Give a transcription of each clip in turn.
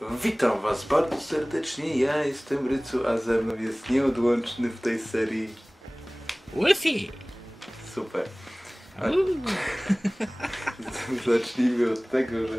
Witam Was bardzo serdecznie, ja jestem Rycu, a ze mną jest nieodłączny w tej serii. Wi-Fi! Super. Uuu. Zacznijmy od tego, że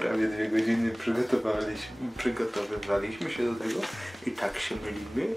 prawie dwie godziny przygotowaliśmy, przygotowywaliśmy się do tego i tak się mylimy,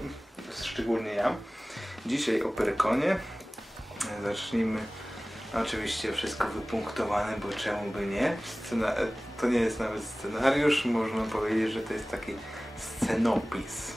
szczególnie ja. Dzisiaj o Perkonie. Zacznijmy. Oczywiście wszystko wypunktowane, bo czemu by nie? Scena to nie jest nawet scenariusz, można powiedzieć, że to jest taki scenopis.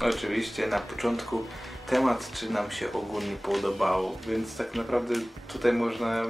Oczywiście na początku temat, czy nam się ogólnie podobało, więc tak naprawdę tutaj można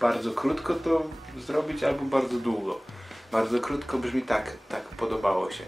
bardzo krótko to zrobić albo bardzo długo. Bardzo krótko brzmi tak, tak podobało się.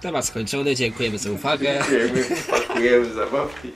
Temat skończony, dziękujemy za uwagę. Dziękujemy, pakujemy zabawki.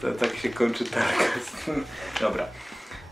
To tak się kończy targas. Dobra,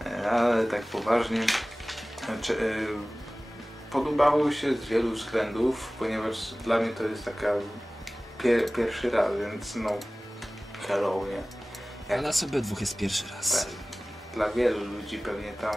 E, ale tak poważnie. Czy, e, podobało się z wielu względów, ponieważ dla mnie to jest taka pier, pierwszy raz, więc no hello, nie? Dla nas obydwóch jest pierwszy raz. Tak. Dla wielu ludzi pewnie tam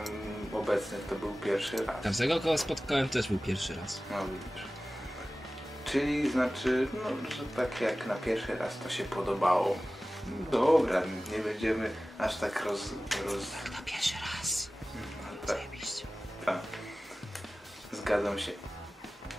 obecnych to był pierwszy raz. Każdego, kogo spotkałem, też był pierwszy raz. No widzisz. Czyli znaczy, no, że tak jak na pierwszy raz to się podobało. Dobra, nie będziemy aż tak roz... roz... Na pierwszy raz. Tak, Zajebiście. tak. Zgadzam się.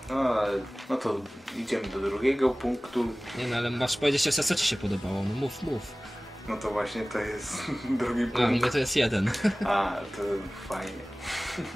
No ale, no to idziemy do drugiego punktu. Nie no, ale masz powiedzieć jeszcze, co ci się podobało. No mów, mów. No to właśnie to jest drugi A mnie punkt. to jest jeden. A, to fajnie.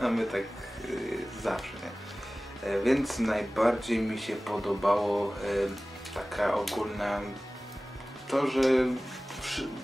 No my tak y, zawsze, nie? E, Więc najbardziej mi się podobało e, taka ogólna to, że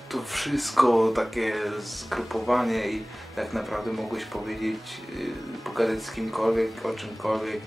to wszystko takie zgrupowanie i tak naprawdę mogłeś powiedzieć, y, pogadać z kimkolwiek, o czymkolwiek.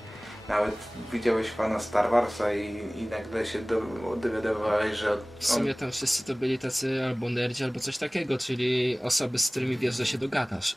Nawet widziałeś fana Star Warsa i, i nagle się do, dowiadywałeś, że W on, sumie tam wszyscy to byli tacy albo nerdzi, albo coś takiego, czyli osoby, z którymi wiesz, że się dogadasz.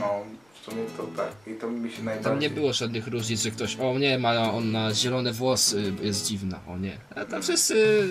no w sumie to tak i to mi się najbardziej... Tam nie było żadnych różnic, że ktoś, o nie, ma on na zielone włosy, jest dziwna, o nie. A tam wszyscy,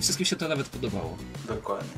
wszystkim się to nawet podobało. Dokładnie.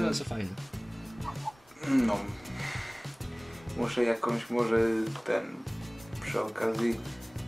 No, co fajne. No. Muszę jakąś może ten przy okazji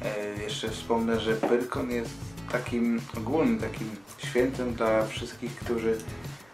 e, jeszcze wspomnę, że Pyrkon jest takim ogólnym takim świętem dla wszystkich, którzy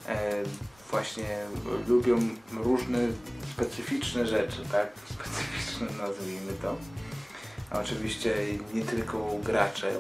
e, właśnie lubią różne specyficzne rzeczy, tak? Specyficzne nazwijmy to. A oczywiście nie tylko gracze,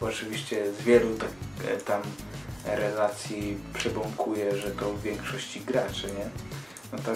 bo oczywiście z wielu tak, tam relacji przebąkuje, że to w większości graczy, nie? No tak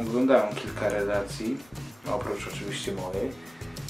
oglądałem kilka relacji, oprócz oczywiście mojej.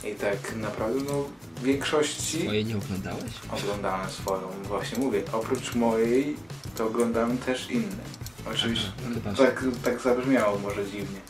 I tak naprawdę no w większości Twoje nie oglądałeś? oglądałem swoją, właśnie mówię, oprócz mojej to oglądałem też inne. Oczywiście Aha, no tak, tak zabrzmiało może dziwnie.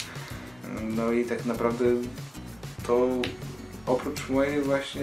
No i tak naprawdę to oprócz mojej właśnie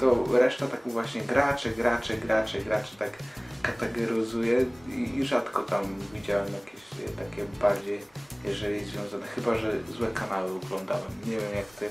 to reszta tak właśnie gracze, gracze, gracze, gracze tak kategoryzuje i, i rzadko tam widziałem jakieś takie bardziej, jeżeli związane, chyba że złe kanały oglądałem. Nie wiem jak ty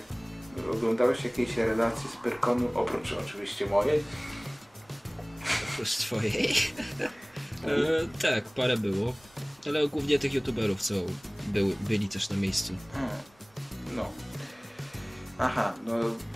oglądałeś jakieś relacje z Pyrkonu, oprócz oczywiście mojej? Oprócz twojej? e, tak, parę było. Ale głównie tych youtuberów, co były, byli też na miejscu. Hmm. No. Aha, no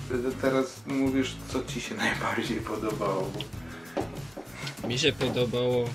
t- teraz mówisz co ci się najbardziej podobało. Mi się podobało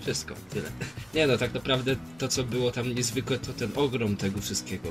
wszystko, tyle. Nie no, tak naprawdę to co było tam niezwykłe to ten ogrom tego wszystkiego.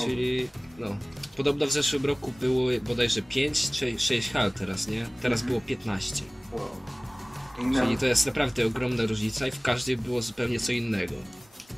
Czyli, no, podobno w zeszłym roku było bodajże 5 czy 6 hal teraz, nie? Teraz Mhm. było 15. Wow. Na... Czyli to jest naprawdę ogromna różnica i w każdej było zupełnie co innego.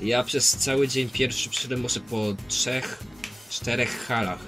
Ja przez cały dzień pierwszy przyszedłem może po trzech, czterech halach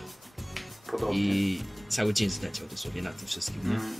podobnie. i cały dzień zleciał dosłownie na tym wszystkim, nie? Mm.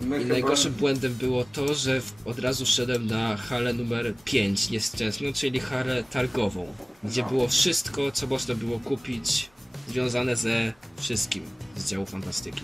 My I chyba- najgorszym błędem było to, że od razu szedłem na halę numer 5 nieszczęsną, czyli halę targową, gdzie No. było wszystko, co można było kupić związane ze wszystkim z działu fantastyki.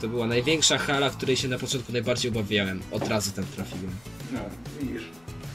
To była największa hala, której się na początku najbardziej obawiałem. Od razu tam trafiłem. No, widzisz.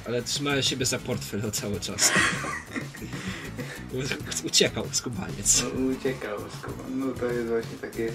Ale trzymałem siebie za portfel cały czas. Uciekał skubaniec. No, uciekał Kuba. No to jest właśnie takie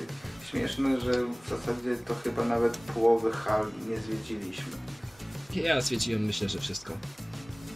śmieszne, że w zasadzie to chyba nawet połowy hal nie zwiedziliśmy. Ja zwiedziłem myślę, że wszystko.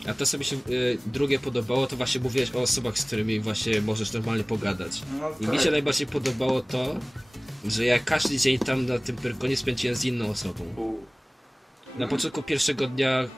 A to, co mi się y, drugie podobało, to właśnie mówiłeś o osobach, z którymi właśnie możesz normalnie pogadać. No I tak. mi się najbardziej podobało to, że ja każdy dzień tam na tym Pyrkonie spędziłem z inną osobą. Na początku pierwszego dnia, e,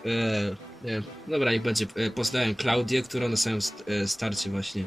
e, dobra, niech będzie, e, poznałem Klaudię, którą na samym st- e, starcie właśnie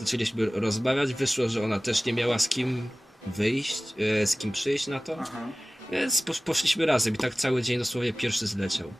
zaczęliśmy rozmawiać. Wyszło, że ona też nie miała z kim wyjść, e, z kim przyjść na to, Aha. więc posz, poszliśmy razem i tak cały dzień dosłownie pierwszy zleciał.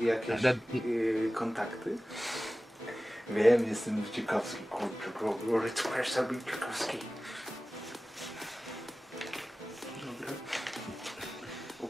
Jakieś y, kontakty? Wiem, jestem ciekawski, kurczę, być ciekawski.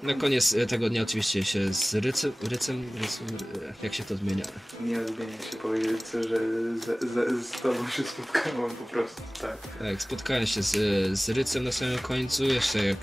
Na koniec e, tego dnia oczywiście się z Rycem, Rycem, Rycem e, jak się to odmienia? Nie odmienia się powiedzieć, że z, z, z tobą się spotkałem po prostu, tak. Tak, spotkałem się z, z Rycem na samym końcu, jeszcze jak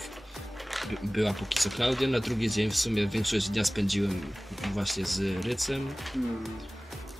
by- była póki co Klaudia, na drugi dzień w sumie większość dnia spędziłem właśnie z Rycem. Hmm.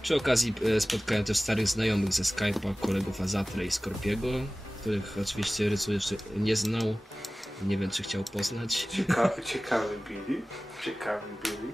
Przy okazji e, spotkałem też starych znajomych ze Skype'a, kolegów Azatra i Skorpiego, których oczywiście Rycu jeszcze nie znał. Nie wiem, czy chciał poznać. Cieka ciekawy Billy. Ciekawy Billy.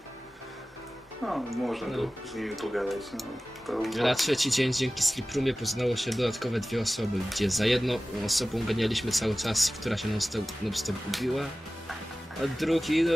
No, można No. z nimi pogadać, no. To Na trzeci dzień dzięki Sliprumie poznało się dodatkowe dwie osoby, gdzie za jedną osobą ganialiśmy cały czas, która się non-stop, non-stop gubiła, a drugi, no,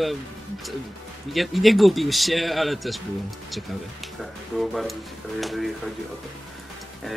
nie, nie gubił się, ale też było ciekawe. Tak, było bardzo ciekawe, jeżeli chodzi o to. E,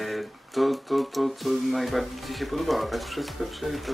to, to, to, co najbardziej Ci się podobało, tak wszystko, czy to...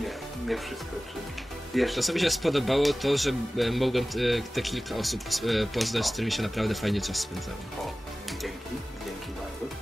Nie, nie wszystko, czy... Jeszcze To, co mi się spodobało, to, że e, mogłem e, te kilka osób e, poznać, z którymi się naprawdę fajnie czas spędzało. O, dzięki, dzięki bardzo.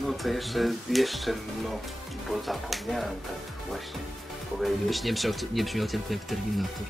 No to jeszcze, jeszcze, no, bo zapomniałem tak właśnie powiedzieć. Gdybyś nie brzmiał, nie brzmiał tylko jak Terminator.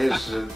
Wiesz, że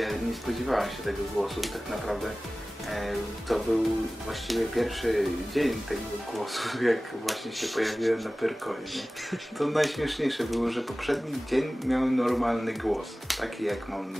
ja nie spodziewałem się tego głosu i tak naprawdę to był właściwie pierwszy dzień tego głosu, jak właśnie się pojawiłem na Pyrkonie. Nie? To najśmieszniejsze było, że poprzedni dzień miałem normalny głos, taki jak mam.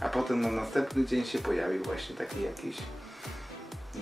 A potem na następny dzień się pojawił właśnie taki jakiś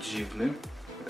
dziwny,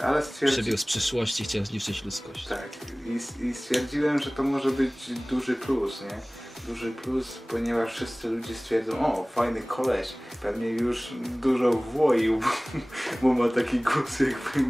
ale stwierdziłem... Przybił z przyszłości, chciał zniszczyć ludzkość. Tak, i, i stwierdziłem, że to może być duży plus, nie? Duży plus, ponieważ wszyscy ludzie stwierdzą, o, fajny koleś, pewnie już dużo włoił, bo ma taki głos jakby,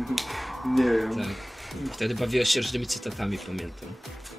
nie wiem, Tak. Wtedy bawiłeś się różnymi cytatami, pamiętam.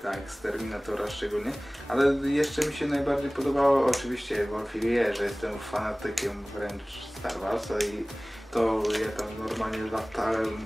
tak, z Terminatora szczególnie. Ale jeszcze mi się najbardziej podobało, oczywiście Wolfie że jestem fanatykiem wręcz Star Warsa i to ja tam normalnie latałem,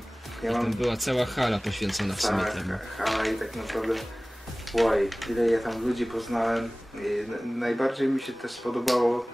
ja I tam mam była cała hala poświęcona w sumie Tak, temu. hala i tak naprawdę oj, ile ja tam ludzi poznałem. I najbardziej mi się też spodobało,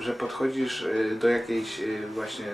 że podchodzisz y, do jakiejś y, właśnie,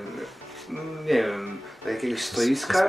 no, nie wiem, do jakiegoś stoiska,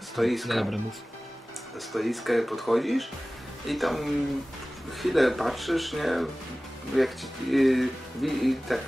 stoiska, No dobra, mów. do stoiska podchodzisz i tam chwilę patrzysz, nie, jak ci, y, wi- i tak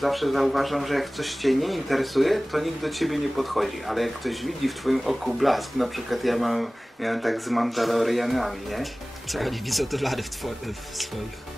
zawsze zauważam, że jak coś Cię nie interesuje, to nikt do Ciebie nie podchodzi, ale jak ktoś widzi w Twoim oku blask, na przykład ja mam, miałem tak z Mandalorianami, nie? Co oni widzą dolary w, w swoich.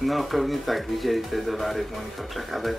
No pewnie tak, widzieli te dolary w moich oczach, ale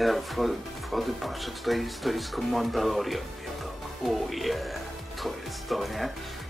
ja wcho- wchodzę, patrzę, tutaj jest stoisko Mandalorian. Ja tak, ojej, to jest to, nie?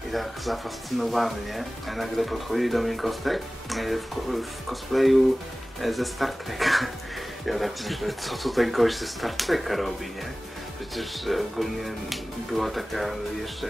I tak zafascynowany, nie? A nagle podchodzi do mnie Kostek e, w, w cosplayu e, ze Star Treka. Ja tak myślę, co tutaj gość ze Star Treka robi, nie? Przecież ogólnie była taka jeszcze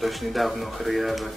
dość niedawno chryja, że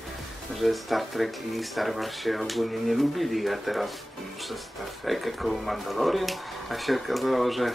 że Star Trek i Star Wars się ogólnie nie lubili, a teraz przez Star Trek jako Mandalorian, a się okazało, że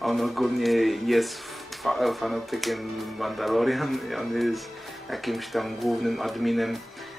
on ogólnie jest fa fanatykiem Mandalorian i on jest jakimś tam głównym adminem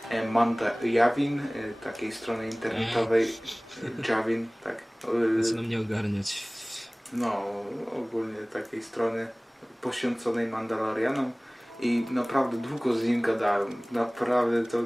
e, Manda Javin, e, takiej strony internetowej Javin, tak. Zaczyna mnie ogarniać. no, ogólnie takiej strony poświęconej Mandalorianom i naprawdę długo z nim gadałem. Naprawdę to...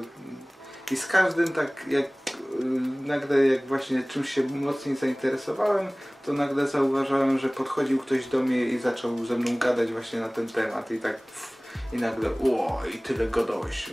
I z każdym tak jak y, nagle jak właśnie czymś się mocniej zainteresowałem, to nagle zauważyłem, że podchodził ktoś do mnie i zaczął ze mną gadać właśnie na ten temat i tak pff, i nagle o i tyle gadałeś.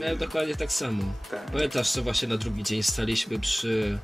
Miałem dokładnie tak samo. Tak. Pamiętasz, co właśnie na drugi dzień staliśmy przy...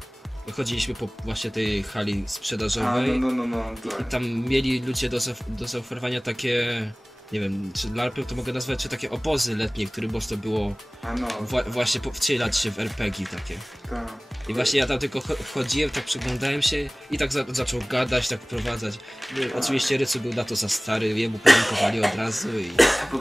Chodziliśmy po właśnie tej hali A, sprzedażowej no, no, no, no, i tak. tam mieli ludzie do, do zaoferowania takie... Nie wiem, czy LARPy to mogę nazwać, czy takie obozy letnie, które można było A no, wła- właśnie wcielać się w RPG takie. tak. I właśnie ja tam tylko cho- wchodziłem, tak przyglądałem się i tak za zaczął gadać, tak wprowadzać. No, Oczywiście Rycu był na to za stary, jemu podziękowali od razu i...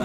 A,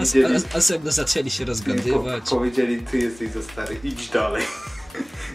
a, a zaczęli się nie, po, rozgadywać. powiedzieli, ty jesteś za stary, idź dalej.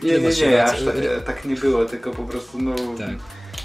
Nie, Nie, nie, nie, aż tak, tak nie było, tylko po prostu, no, Tak.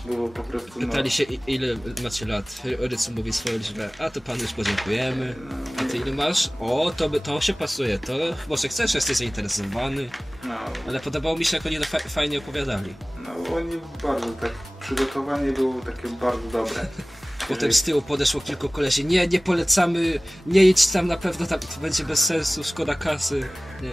Było po prostu, no, Pytali się ile macie lat. Rycu mówi swoją liczbę, a to panu już podziękujemy. A ty ile masz? O, to, by, to się pasuje, to może chcesz, jesteś zainteresowany. no, Ale podobało mi się, jak oni fa fajnie opowiadali. no, oni bardzo tak, przygotowanie było takie bardzo dobre. Potem z tyłu podeszło kilku kolesi. Nie, nie polecamy, nie idź tam na pewno, tam to będzie bez sensu, szkoda kasy. Nie.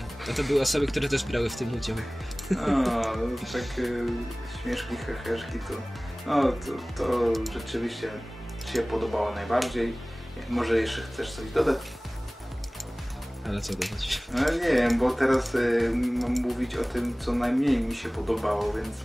A to były osoby, które też brały w tym udział. No, tak y, śmieszki, heheszki to, no, to, to rzeczywiście się podobało najbardziej. Może jeszcze chcesz coś dodać? Ale co dodać? No nie wiem, bo teraz y, mam mówić o tym, co najmniej mi się podobało, więc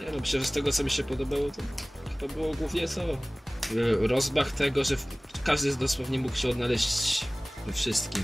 Nie no, myślę, że z tego co mi się podobało, to chyba było głównie co? Y, Rozmach tego, że każdy dosłownie mógł się odnaleźć we wszystkim.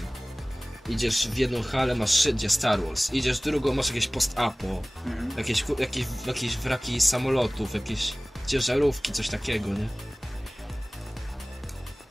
Idziesz w jedną halę, masz wszędzie Star Wars. Idziesz w drugą, masz jakieś post-apo. mhm. Jakieś, jakieś, jakieś wraki samolotów, jakieś ciężarówki, coś takiego, nie?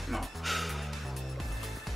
no.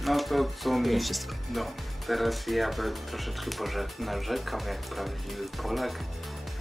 No to co mi... Wszystko. No, teraz ja bym troszeczkę narzekam jak prawdziwy Polak,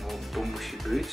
bo, bo musi być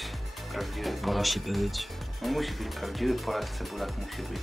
prawdziwy Polak. Musi być. No musi być prawdziwy Polak, cebulak musi być.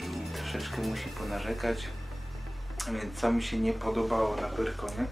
I troszeczkę musi ponarzekać. Więc co mi się nie podobało na Pyrkonie,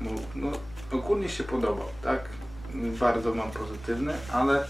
bo no, ogólnie się podobał, tak? Bardzo mam pozytywne, ale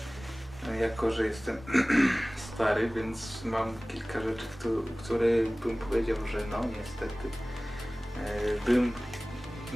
jako, że jestem stary, więc mam kilka rzeczy, któ- które bym powiedział, że no niestety e, bym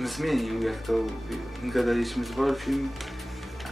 zmienił, jak to gadaliśmy z Wolfim,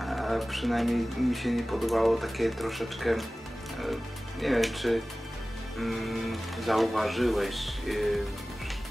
a przynajmniej mi się nie podobało takie troszeczkę, e, nie wiem czy mm, zauważyłeś, e,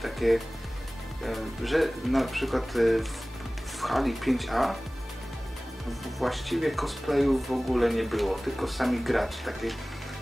takie, że na przykład e, w, hali 5A w- właściwie cosplayów w ogóle nie było, tylko sami gracze, takie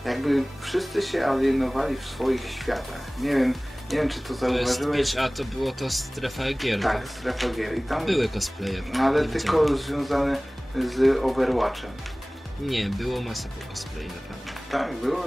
jakby wszyscy się alienowali w swoich światach. Nie wiem, nie wiem czy to To zauważyłeś. 5A to było to strefa gier. Tak, strefa gier i tam Były cosplaye. no, ale tylko widziałem. związane z Overwatchem. Nie, było masa cosplay naprawdę. Tak, było?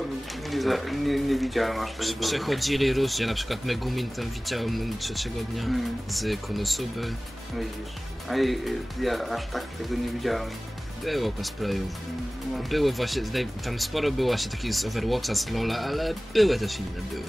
Nie, za, nie, nie widziałem aż tak Prze- dużo. Przechodzili różnie, na przykład Megumin tam widziałem trzeciego dnia Mm, z Konosuby. widzisz. A i- i- ja aż tak tego nie widziałem. Było cosplayów. Mm, No, Były właśnie, tam sporo było właśnie takich z Overwatcha, z Lola, ale były też inne, były.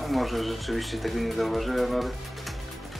no może rzeczywiście tego nie zauważyłem, ale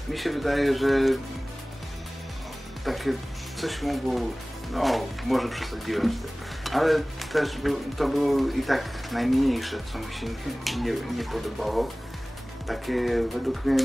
mi się wydaje, że takie coś mogło, no może przesadziłem z tym, ale też był, to było i tak najmniejsze, co mi się nie, nie, nie podobało. Takie według mnie,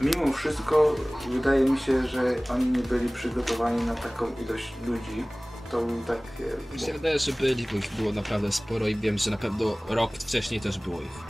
mimo wszystko wydaje mi się, że oni nie byli przygotowani na taką ilość ludzi. To był tak... Mi się wydaje, że byli, bo ich było naprawdę sporo i wiem, że na pewno rok wcześniej też było ich.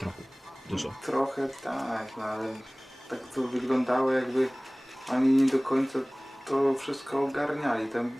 Trochę. Dużo. Trochę tak, no ale tak to wyglądało jakby oni nie do końca to wszystko ogarniali. Tam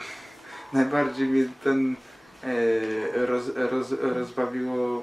najbardziej mnie ten e, roz, roz, rozbawiło.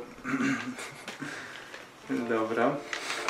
dobra,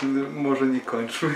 No, może nie kończmy.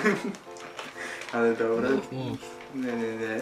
ale dobra, Mów, mów. nie, nie, nie.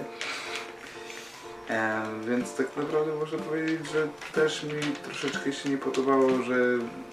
E, więc tak naprawdę można powiedzieć, że też mi troszeczkę się nie podobało, że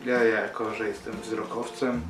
ja jako, że jestem wzrokowcem,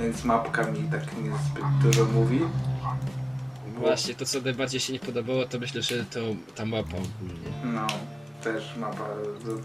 więc mapka mi tak niezbyt dużo mówi. Właśnie, to co najbardziej się nie podobało, to myślę, że to ta mapa ogólnie. No, też mapa.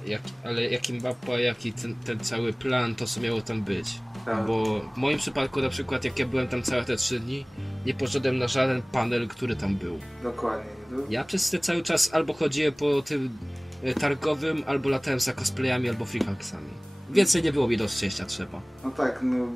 Jak, ale jaki mapa, jaki ten, ten cały plan, to co miało tam być. Tak, Bo w moim przypadku na przykład, jak ja byłem tam całe te trzy dni, nie poszedłem na żaden panel, który tam był. dokładnie. Ja przez ten cały czas albo chodziłem po tym e, targowym, albo latałem za cosplayami, albo freehacksami. Więcej nie było mi do szczęścia trzeba. No tak, no,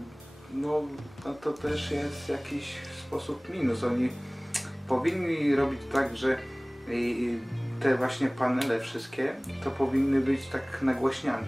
no, no to też jest jakiś sposób minus. Oni powinni robić tak, że te właśnie panele wszystkie to powinny być tak nagłośniane.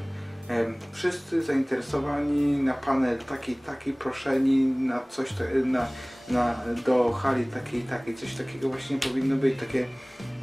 Wszyscy zainteresowani na panel taki, taki, proszeni na coś, na, na, do hali takiej, takiej, coś takiego właśnie powinno być, takie,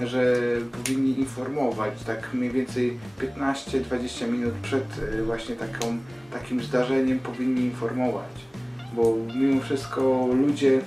że powinni informować, tak mniej więcej 15-20 minut przed e, właśnie taką, takim zdarzeniem powinni informować, bo mimo wszystko ludzie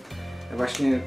właśnie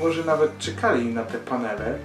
może nawet czekali na te panele,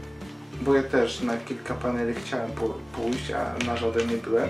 bo ja też na kilka paneli chciałem pójść, a na żaden nie byłem.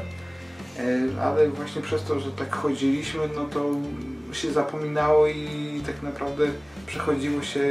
E, Ale właśnie przez to, że tak chodziliśmy, no to się zapominało i tak naprawdę przechodziło się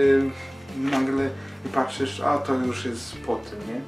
nagle i patrzysz, a to już jest po tym, nie?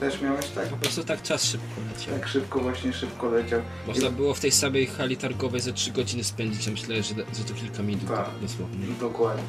Też miałeś tak? Po prostu tak czas szybko leciał. Tak szybko, właśnie szybko leciał. Można było w tej samej hali targowej ze 3 godziny spędzić, a myślę, że, że to kilka minut Tak. dosłownie. Dokładnie.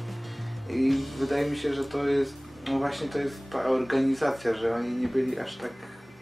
I wydaje mi się, że to jest, no właśnie to jest ta organizacja, że oni nie byli aż tak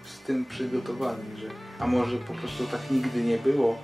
z tym przygotowani, że a może po prostu tak nigdy nie było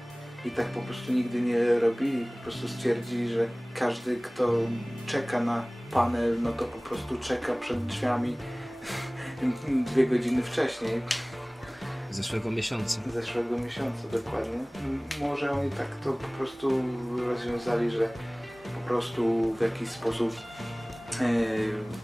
i tak po prostu nigdy nie robili, po prostu stwierdzili, że każdy kto czeka na panel, no to po prostu czeka przed drzwiami dwie godziny wcześniej, Zeszłego miesiąca. zeszłego miesiąca dokładnie. Może oni tak to po prostu rozwiązali, że po prostu w jakiś sposób e,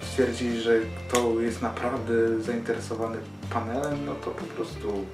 stwierdzili, że kto jest naprawdę zainteresowany panelem, no to po prostu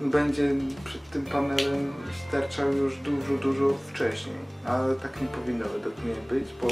będzie przed tym panelem sterczał już dużo, dużo wcześniej. Ale tak nie powinno według mnie być, bo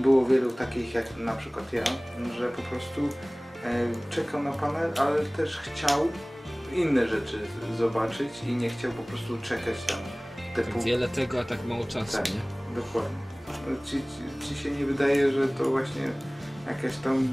było wielu takich jak na przykład ja, że po prostu e, czekał na panel, ale też chciał inne rzeczy zobaczyć i nie chciał po prostu czekać tam Tak wiele tego, a tak mało czasu, Tak. nie? Dokładnie. Ci, ci, ci się nie wydaje, że to właśnie jakaś tam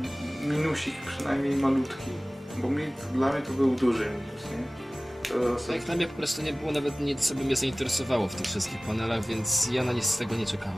minusik przynajmniej malutki, bo mi, dla mnie to był duży minus, nie? To Tak jak na mnie po prostu nie było nawet nic, co by mnie zainteresowało w tych wszystkich panelach, więc ja na nic z tego nie czekałem.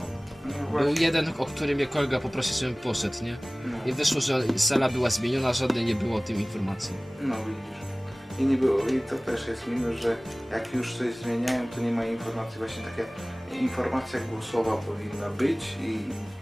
no Był jeden, o którym mnie kolega poprosił, żebym poszedł, nie? no, I wyszło, że sala była zmieniona, żadnej nie było o tym informacji. no widzisz. I nie było, i to też jest minus, że jak już coś zmieniają, to nie ma informacji, właśnie taka informacja głosowa powinna być i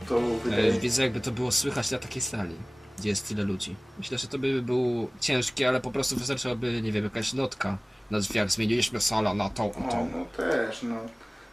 to wydaje E, widzę, jakby to było słychać na takiej sali, gdzie jest tyle ludzi. Myślę, że to by było ciężkie, ale po prostu wystarczyłaby, nie wiem, jakaś notka na drzwiach. Zmieniliśmy salę na tą, a O, tą. no też, no.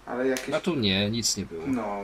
Ale jakieś... A tu nie, nic nie było. No,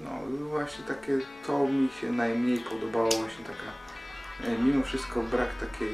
no właśnie takie, to mi się najmniej podobało, właśnie taka, e, mimo wszystko brak takiej,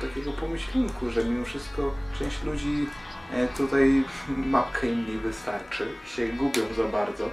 takiego pomyślunku, że mimo wszystko część ludzi e, tutaj mapka im nie wystarczy, się gubią za bardzo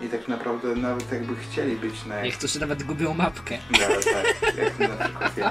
i tak naprawdę nawet jakby chcieli być na Niektórzy nawet gubią mapkę. ja, tak, jak na przykład ja.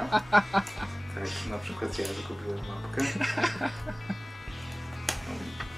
Tak, na przykład ja zgubiłem mapkę.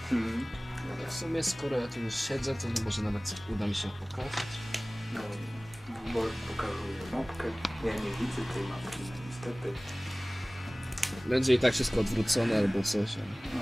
Hmm. W sumie, skoro ja tu już siedzę, to może nawet uda mi się pokazać. No, bo pokazuję mapkę. Ja nie widzę tej mapki, no niestety. Będzie i tak wszystko odwrócone albo coś. No,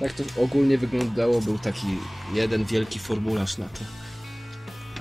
Tak to ogólnie wyglądało, był taki jeden wielki formularz na to.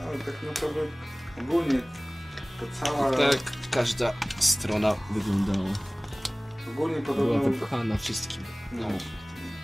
ale tak naprawdę ogólnie to cała... Tak każda strona wyglądała. Ogólnie Była podobno wypchana wszystkim. no,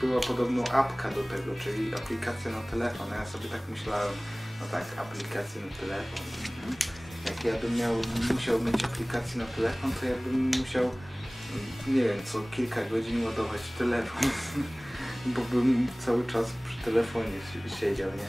była podobno apka do tego, czyli aplikacja na telefon. Ja sobie tak myślałem, no tak, aplikację na telefon. Mhm. Jak ja bym miał, musiał mieć aplikację na telefon, to ja bym musiał, nie wiem, co kilka godzin ładować telefon, bo bym cały czas przy telefonie si- siedział, nie?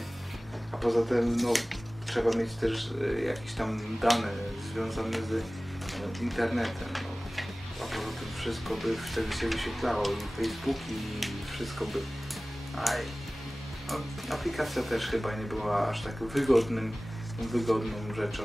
A poza tym, no, trzeba mieć też e, jakieś tam dane związane z e, internetem, no. A poza tym wszystko by wtedy się wyświetlało i Facebook i wszystko by... Aj. No, aplikacja też chyba nie była aż tak wygodnym, wygodną rzeczą.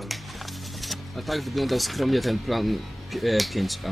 A tak wyglądał skromnie ten plan pi- e, 5A.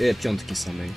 E, piątki samej.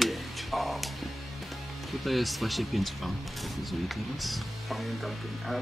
5A. Tutaj jest właśnie 5A. Pokazuję teraz. Pamiętam 5A.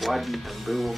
Dokładnie tam było.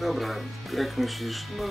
Dobra, jak myślisz, no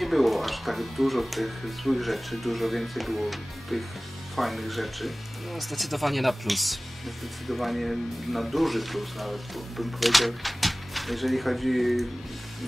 nie było aż tak dużo tych złych rzeczy, dużo więcej było tych fajnych rzeczy. No, zdecydowanie na plus. Zdecydowanie na duży plus nawet bym powiedział, jeżeli chodzi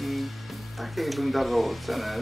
mm, tak jakbym dawał ocenę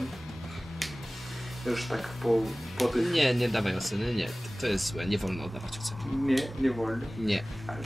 już tak po, po tych Nie, nie dawaj oceny, nie. To jest złe, nie wolno oddawać oceny. nie, nie wolno, Nie. ale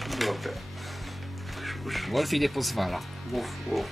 już. Wolfie nie pozwala. Uf, uf.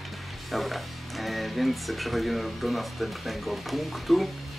Dobra, e, więc przechodzimy do następnego punktu.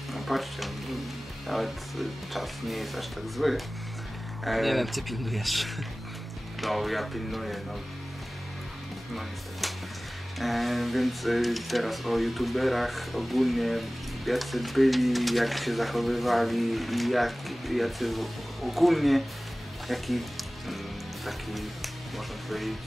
No patrzcie, nawet czas nie jest aż tak zły. E, Nie wiem, ty pilnujesz. No, ja pilnuję, no. No niestety. E, więc y, teraz o youtuberach ogólnie, jacy byli, jak się zachowywali i jak, jacy w- ogólnie, jaki mm, taki, można powiedzieć,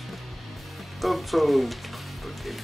to co takie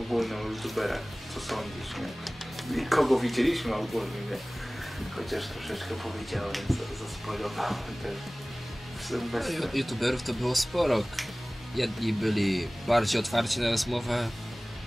ogólne o youtuberach, co sądzisz, nie? I kogo widzieliśmy ogólnie, nie? Chociaż troszeczkę powiedziałem, co zaspoilowałem. W- Bez... No, youtuberów to było sporo. Jedni byli bardziej otwarci na rozmowę,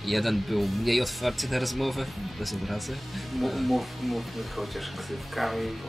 jeden był mniej otwarty na rozmowę, bez obrazy. Mów, mów, mówmy chociaż ksywkami, bo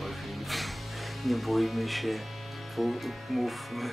nie bójmy się. Mówmy.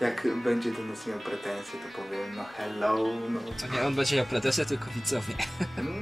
Jak będzie do nas miał pretensje, to powiem no hello, no, To nie on będzie miał pretensje, tylko widzowie.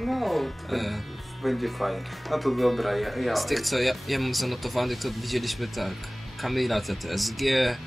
no to E. będzie fajnie. No to dobra, ja, ja Z tych co ja, ja mam zanotowanych, to widzieliśmy tak. Kamila TTSG,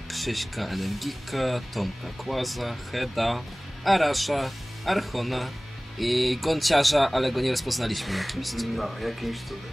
Krzyśka Energika, Tomka Kłaza, Heda, Arasza, Archona i Gąciarza, ale go nie rozpoznaliśmy jakimś cudem. no jakimś cudem.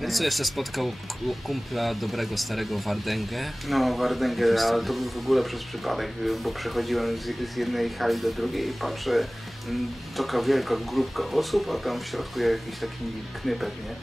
No co jeszcze spotkał ku- kumpla dobrego starego Wardęgę. No, Wardęgę, ale to był w ogóle przez przypadek, bo przechodziłem z, z jednej hali do drugiej i patrzę, mm, taka wielka grupka osób, a tam w środku jakiś taki knypek, nie?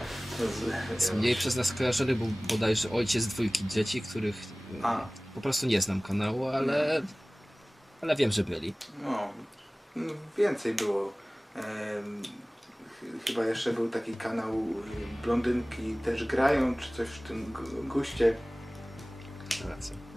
Z, Z mniej przez nas kojarzony był bodajże ojciec dwójki dzieci, których A, po prostu nie znam kanału, ale, ale wiem, że byli. no, więcej było. Ch- chyba jeszcze był taki kanał y, Blondynki też grają, czy coś w tym gu- guście.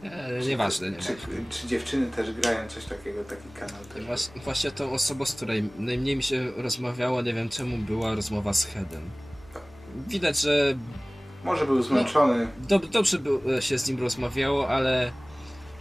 Nie, nieważne, Czy, nieważne. czy dziewczyny też grają, coś takiego, taki kanał też. Właśnie, właśnie tą osobą, z której najmniej mi się rozmawiało, nie wiem czemu, była rozmowa z Hedem. Widać, że Może był zmęczony. dob dobrze by e, się z nim rozmawiało, ale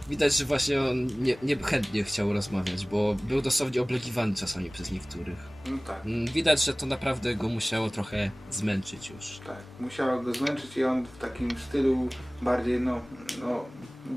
widać, że właśnie on nie, nie chętnie chciał rozmawiać, bo był dosłownie oblegiwany czasami przez niektórych. No tak. Mm, Widać, że to naprawdę go musiało trochę zmęczyć już. Tak, musiała go zmęczyć i on w takim stylu bardziej, no, no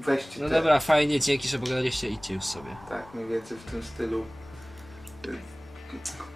weźcie No te, dobra, fajnie, dzięki, że pogadaliście, idźcie już sobie. tak, mniej więcej w tym stylu.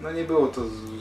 No nie było to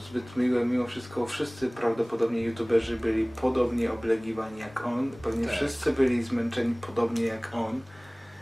zbyt miłe, mimo wszystko wszyscy prawdopodobnie youtuberzy byli podobnie oblegiwani jak on, pewnie Tak. wszyscy byli zmęczeni podobnie jak on,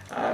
a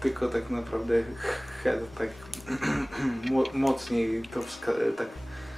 tylko tak naprawdę Head tak mocniej to wska- tak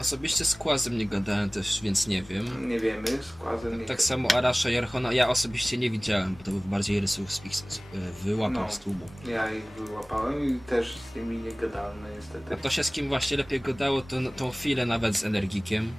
Osobiście z Kłazem nie gadałem też, więc nie wiem. nie wiemy, z Kłazem nie Tak samo Arasza i Archona ja osobiście nie widziałem, bo to był bardziej rysów z Pix- e, wyłapał No. z tłumu. Ja ich wyłapałem i też z nimi nie gadałem, no niestety. A to się z kim właśnie lepiej gadało, to tą chwilę nawet z Energikiem.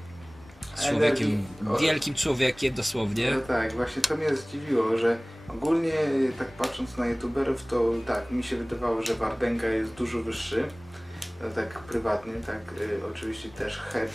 Z człowiekiem, wielkim człowiekiem dosłownie. No tak, właśnie to mnie zdziwiło, że ogólnie tak patrząc na youtuberów, to tak, mi się wydawało, że Wardęga jest dużo wyższy. No tak prywatnie, tak y, oczywiście też Head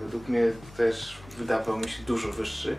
według mnie też wydawał mi się dużo wyższy.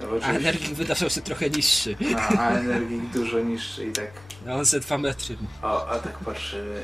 No, A oczywiście, Energik wydawał się trochę niższy. a, a Energik dużo niższy i tak, No on ze dwa metry. o, a tak patrzymy.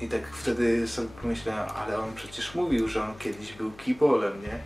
I tak wtedy sobie pomyślałem, ale on przecież mówił, że on kiedyś był kibolem, nie?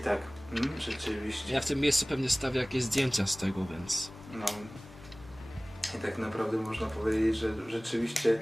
I tak, mm, rzeczywiście. Ja w tym miejscu pewnie stawię jakieś zdjęcia z tego, więc... No. I tak naprawdę można powiedzieć, że rzeczywiście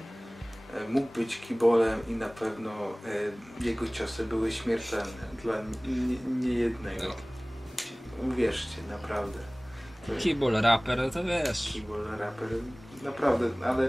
mógł być kibolem i na pewno e, jego ciosy były śmiertelne dla nie, nie. Tak. Uwierzcie, naprawdę. Keyboard raper, to wiesz. Kibol raper, naprawdę, ale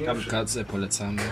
e, Kamikadze polecamy.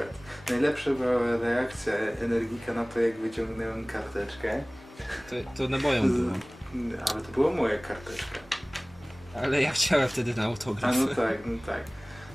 najlepsza była reakcja Energika na to, jak wyciągnąłem karteczkę. To, to na moją było. Ale to była moja karteczka. Ale ja chciałem wtedy na A autograf. no tak, no tak.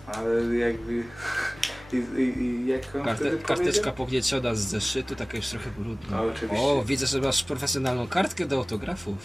Ale jakby... I, i, i jak on Karte, karteczka pognieciona z zeszytu, taka już trochę brudna. No, oczywiście. O, widzę, że masz profesjonalną kartkę do autografów.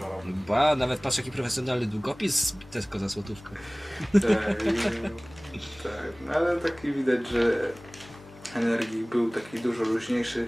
No, Ba, nawet patrz jaki profesjonalny długopis Tesco za złotówkę. tak, i- tak. No, ale taki widać, że energii był taki dużo luźniejszy.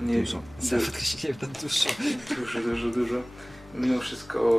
Nie, Dużo. się nie dużo. Dużo, dużo, dużo. Mimo wszystko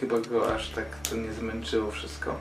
chyba go aż tak to nie zmęczyło wszystko.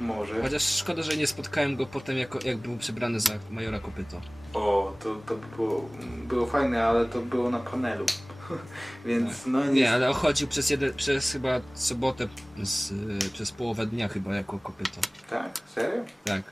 Może. Chociaż szkoda, że nie spotkałem go potem, jako, jak był przebrany za Majora Kopyto. O, to, to by było, było fajne, ale to było na panelu. Więc no nie, Nie, ale chodził przez, jeden, przez chyba sobotę, z, przez połowę dnia chyba jako Kopyto. Tak? Serio? Tak.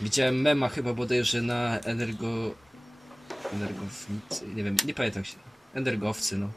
Widziałem mema chyba bodajże na energo... Energownicy, nie wiem, nie pamiętam się. Energowcy, no.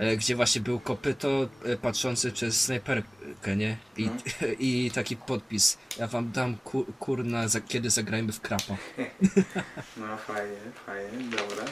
E, Gdzie właśnie był kopyto e, patrzący przez snajperkę, nie? I, No. i taki podpis. Ja wam dam kur, kurna, za, kiedy zagrajmy w krapa. No fajnie, fajnie, dobra.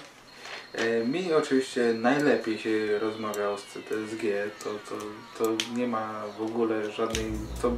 E, mi oczywiście najlepiej się rozmawiało z CTSG, to, to, to nie ma w ogóle żadnej, to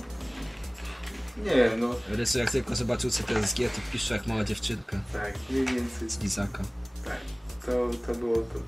Nie wiem, no Rysu jak tylko zobaczył CTSG, to pisze jak mała dziewczynka tak, mniej więcej z Lizaka. tak. To, to było to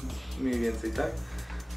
mniej więcej tak.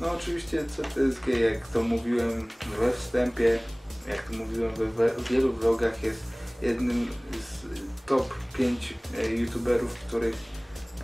No oczywiście CTSG, jak to mówiłem we wstępie, jak to mówiłem we, we wielu vlogach, jest jednym z top 5 e, youtuberów, których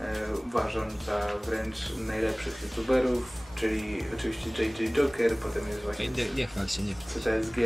e, uważam za wręcz najlepszych youtuberów, czyli oczywiście JJ Joker, potem jest właśnie Nie, nie chwal się, nie. CTSG,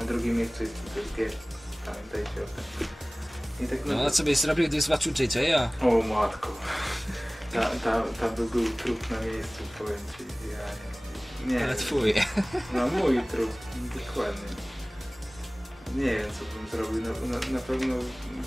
na drugim miejscu jest CTSG, pamiętajcie o tym. I tak No a co byś zrobił, gdybyś zobaczył JJ'a? O matko. Ta, ta, ta by był trup na miejscu, powiem ci. Ja nie, nie Ale twój. No mój trup, dokładnie. Nie wiem co bym zrobił. Na, na, na pewno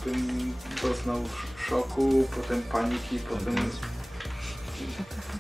bym doznał sz- szoku, potem paniki, potem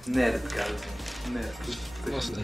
nerdgal. Nerd. Można.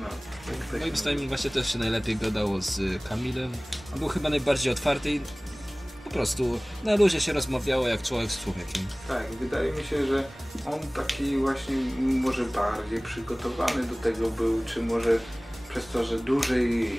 No, tak, tak Moim zdaniem właśnie też się najlepiej gadało z Kamilem. Był chyba najbardziej otwarty i po prostu na luzie się rozmawiało jak człowiek z człowiekiem. Tak, wydaje mi się, że on taki właśnie może bardziej przygotowany do tego był, czy może przez to, że dłużej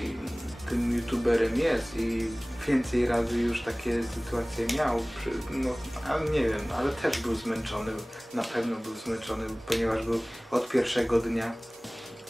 tym youtuberem jest i więcej razy już takie sytuacje miał, no ale nie wiem, ale też był zmęczony, na pewno był zmęczony, ponieważ był od pierwszego dnia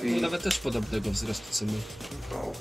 Był nawet też podobnego wzrostu co my. no,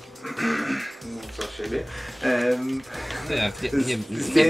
mów za siebie. Em, No jak, nie, nie, nie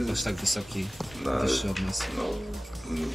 był aż tak wysoki, no, wyższy od nas. no, mm,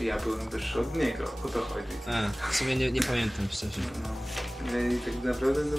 ja byłem wyższy od niego, o to chodzi. A, w sumie nie, nie pamiętam szczerze. No, i tak naprawdę no,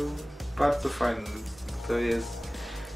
bardzo fajne. To jest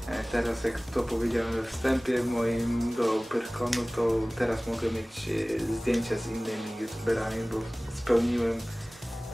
e, teraz jak to powiedziałem we wstępie moim do Pyrkonu, to teraz mogę mieć e, zdjęcia z innymi youtuberami, bo spełniłem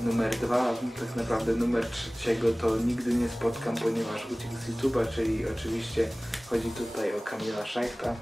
numer dwa, tak naprawdę numer trzeciego to nigdy nie spotkam, ponieważ uciekł z YouTube'a, czyli oczywiście chodzi tutaj o Kamila Szajchta.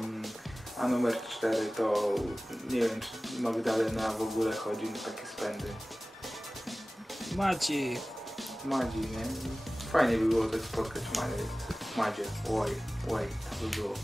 Mm, A numer cztery to nie wiem czy Magdalena w ogóle chodzi na takie spędy. Maci, Madzi, nie? Fajnie by było tak spotkać Madzie. Madzie, oj, oj, to by było.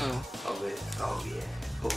no. Oby, owie, o.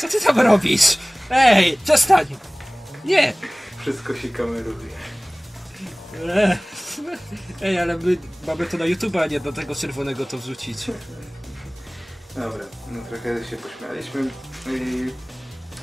Co ty tam robisz? Ej, przestań! Nie! Wszystko się kameruje. Ej, ale my mamy to na YouTube, a nie do tego czerwonego to wrzucić. Dobra, no trochę się pośmialiśmy. I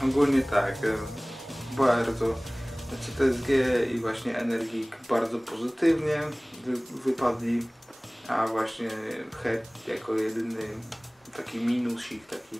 ogólnie tak, bardzo CTSG i właśnie Energik bardzo pozytywnie wy, wypadli, a właśnie Head jako jedyny taki minusik, taki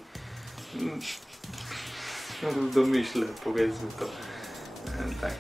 w domyśle powiedzmy to. E, Tak.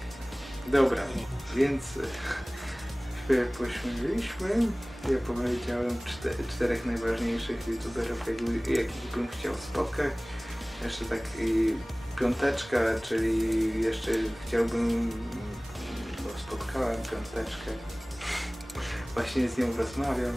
Dobra, więc e, się pośmieliśmy. Ja powiedziałem czte, czterech najważniejszych youtuberów, jakich bym chciał spotkać. Jeszcze tak i piąteczka, czyli jeszcze chciałbym, no spotkałem piąteczkę. Właśnie z nią rozmawiam.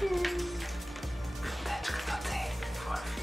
Piąteczka to ty, Wolfi.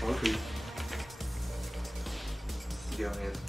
Wolfi. Gdzie on jest?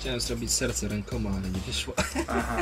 Chciałem zrobić serce rękoma, ale nie wyszło. Aha,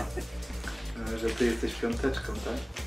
E, że ty jesteś piąteczką, tak?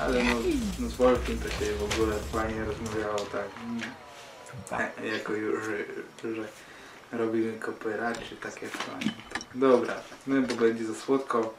Ale no, no z Wolfiem to się w ogóle fajnie rozmawiało, tak. E, Jako już, że, że robimy kooperacie, takie fajne. Dobra, no bo będzie za słodko.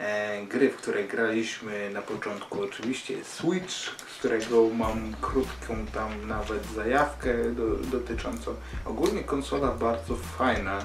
E, gry, w której graliśmy na początku oczywiście Switch, z którego mam krótką tam nawet zajawkę do, dotyczącą. Ogólnie konsola bardzo fajna,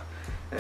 e,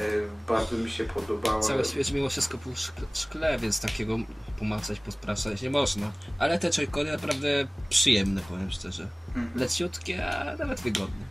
bardzo mi się podobała. Cały świat mimo wszystko był w szkle, więc takiego pomacać, posprawdzać nie można. Ale te joycony naprawdę przyjemne, powiem szczerze. Mhm. Leciutkie, a nawet wygodne.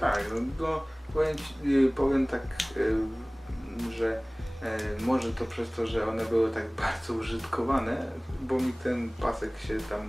Tak, no, no powiem, y, powiem tak, y, że może to przez to, że one były tak bardzo użytkowane, bo mi ten pasek się tam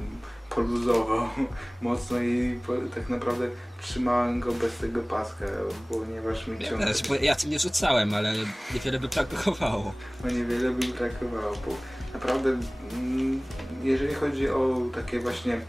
poluzował mocno i tak naprawdę trzymałem go bez tego paska, ponieważ mi Ja, ciągle, też, bo ja tym nie rzucałem, ale niewiele by brakowało. bo niewiele by brakowało, bo naprawdę mm, jeżeli chodzi o takie właśnie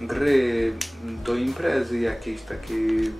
gry do imprezy jakiejś takiej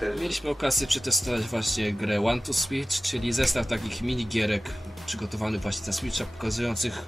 też Mieliśmy okazję przetestować właśnie grę One to Switch, czyli zestaw takich minigierek przygotowany właśnie dla Switcha, pokazujących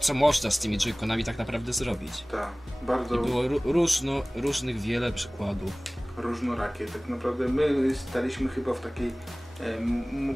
co można z tymi joyconami tak naprawdę zrobić. Tak, bardzo I było ró- różno, różnych wiele przykładów. różnorakie. Tak naprawdę my staliśmy chyba w takiej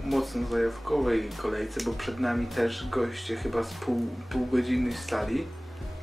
mocno zajawkowej kolejce, bo przed nami też goście chyba z pół, pół godziny stali.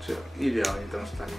Czy ile oni tam stali?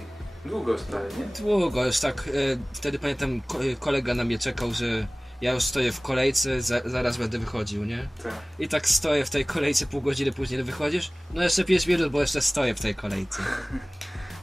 Długo stali, nie? Długo, już tak, e, wtedy pamiętam e, kolega na mnie czekał, że ja już stoję w kolejce, za, zaraz będę wychodził, nie? Tak. I tak stoję w tej kolejce, pół godziny później wychodzisz? No jeszcze 5 minut, bo jeszcze stoję w tej kolejce.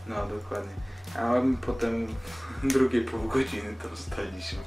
No, dokładnie. A potem drugie pół godziny tam staliśmy.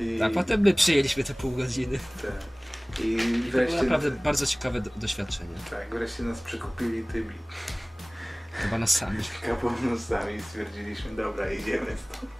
I, A potem my przyjęliśmy te pół godziny. Tak. I To było wreszcie, naprawdę bardzo ciekawe do, doświadczenie. tak, wreszcie nas przekupili tymi Chyba na sami. kabonusami i stwierdziliśmy, dobra, idziemy stąd.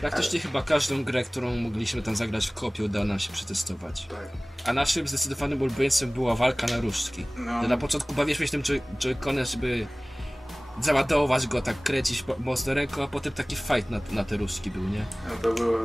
Praktycznie chyba każdą grę, którą mogliśmy tam zagrać w kopie udało nam się przetestować. Tak. A naszym zdecydowanym ulubieńcem była walka na różdżki. No, Na początku bawiliśmy się tym joy- joyconem, żeby załadować go, tak kręcić mo- mocno ręką, a potem taki fight na, na te różdżki był, nie? no to było,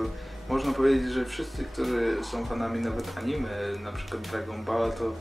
można powiedzieć, że wszyscy, którzy są fanami nawet anime, na przykład Dragon Ball, to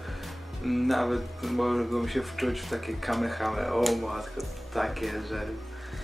nawet mogą się wczuć w takie kamehame, o matko, takie, że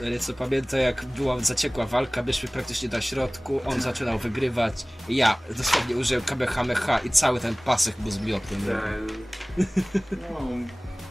Ja nieco pamiętam, jak była zaciekła walka, byliśmy praktycznie na środku, on zaczynał wygrywać, ja dosłownie użyłem kamehameha i cały ten pasek był zmiotłem. E, No,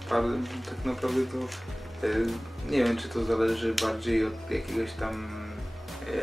par- tak naprawdę to e, nie wiem, czy to zależy bardziej od jakiegoś tam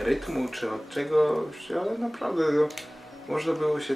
e, rytmu, czy od czegoś, ale naprawdę no, można było się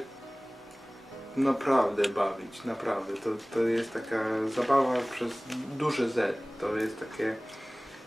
naprawdę bawić, naprawdę. To, to jest taka zabawa przez duże Z. To jest takie,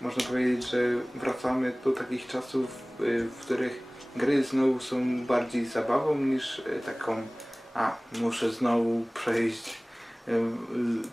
można powiedzieć, że wracamy do takich czasów, y, w których gry znowu są bardziej zabawą niż y, taką a, muszę znowu przejść y,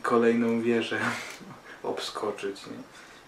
kolejną wieżę, obskoczyć, nie?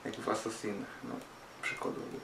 Jak w Assassinach, no, przykładowo.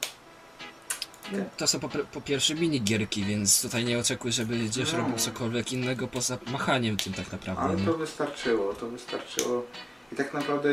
No, to są po, po pierwsze minigierki, więc tutaj nie oczekuj, że będziesz No. robił cokolwiek innego poza machaniem tym tak naprawdę. Ale nie? to wystarczyło, to wystarczyło. I tak naprawdę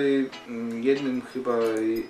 mm, jednym chyba,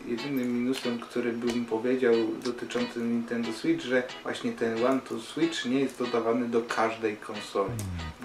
jedynym minusem, który bym powiedział dotyczącym Nintendo Switch, że właśnie ten One to Switch nie jest dodawany do każdej konsoli.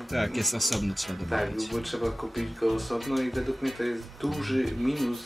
Tak, jest osobno trzeba Tak, dodawać. bo trzeba kupić go osobno i według mnie to jest duży minus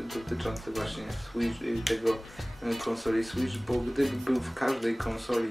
e, dotyczący właśnie Switch, e, tego e, konsoli Switch, bo gdyby był w każdej konsoli,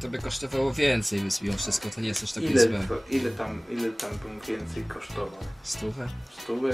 To by kosztowało więcej, więc mimo wszystko to nie jest aż takie ile, złe. ile, tam, ile tam bym więcej kosztował? Stówę? Stówę?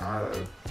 A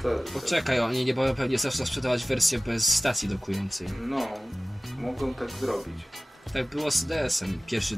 to, Poczekaj, oni nie będą pewnie zawsze sprzedawać wersję bez stacji dokującej. No, mogą tak zrobić. Tak było z DS-em. Pierwszy,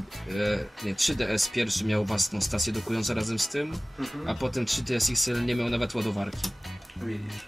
e, nie, 3DS pierwszy miał własną stację dokującą razem z tym, Mhm. a potem 3DS XL nie miał nawet ładowarki. Widzisz.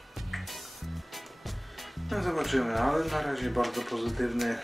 No zobaczymy, ale na razie bardzo pozytywne, e,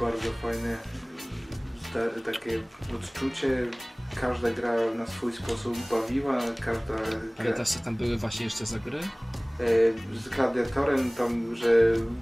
bardzo fajne e, zda- takie odczucie. Każda gra na swój sposób bawiła, każda Pamiętasz co tam były właśnie jeszcze za gry? e, z gladiatorem tam, że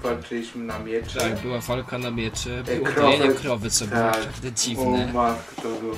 walczyliśmy na miecze. Tak, była walka na miecze, było krowy. krowy, co było Tak. naprawdę O dziwne. matko, to było.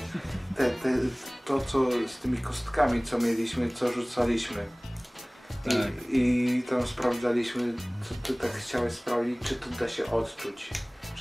Te, te, to co z tymi kostkami, co mieliśmy, co rzucaliśmy. Tak. I, I tam sprawdzaliśmy, co ty tak chciałeś sprawdzić, czy to da się odczuć.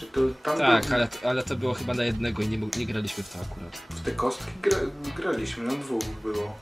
Czy to tam Tak, był- ale, ale to było chyba na jednego i nie, nie graliśmy w to akurat. w te kostki gra, graliśmy, na dwóch było.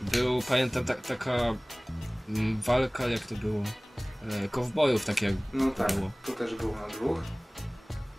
Był, pamiętam, ta, taka mm, walka, jak to było, e, kowbojów tak jak No tak, Było. to też było na dwóch.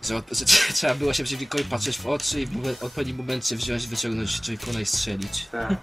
Że, od, że trzeba było się przeciwnikowi patrzeć w oczy i w momen- odpowiednim momencie wziąć, wyciągnąć joycona i strzelić. Tak.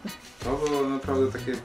To było naprawdę takie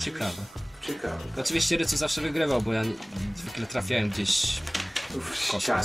Ciekawe. ciekawe. Oczywiście Rycu zawsze wygrywał, bo ja zwykle trafiałem gdzieś W ścianę.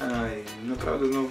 Aj, naprawdę no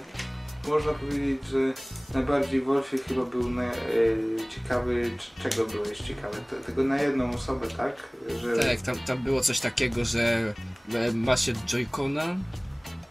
można powiedzieć, że najbardziej Wolfie chyba był na, e, ciekawy, czego byłeś ciekawy? Te, tego na jedną osobę, tak? Że, Tak, tam, tam było coś takiego, że e, ma się joycona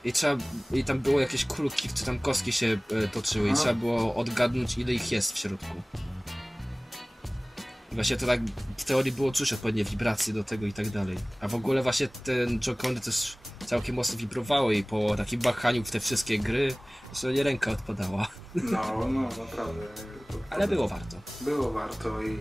i trzeba, i tam było jakieś kulki, czy tam kostki się e, toczyły i trzeba było odgadnąć ile ich jest w środku. I Właśnie to tak w teorii było czuć odpowiednie wibracje do tego i tak dalej. A w ogóle właśnie ten joycony też całkiem mocno wibrowały i po takim machaniu w te wszystkie gry, że nie ręka odpadała. No, no naprawdę. Ale było warto. Było warto i,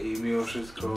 i mimo wszystko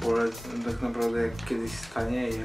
pole, tak naprawdę jak kiedyś stanieje.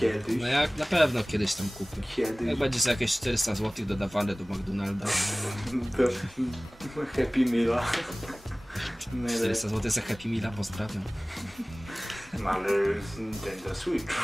Kiedyś. No jak na pewno kiedyś tam kupię. Kiedyś. Jak będzie za jakieś 400 zł dodawane do McDonalda. Do Happy Meala. Najle- 400 zł za Happy Meala, pozdrawiam. No ale z Nintendo Switch.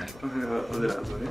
Tak. Od razu, nie?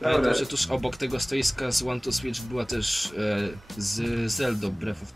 Pamiętam, że tuż obok tego stoiska z One to Switch była też e, z Zelda Breath of...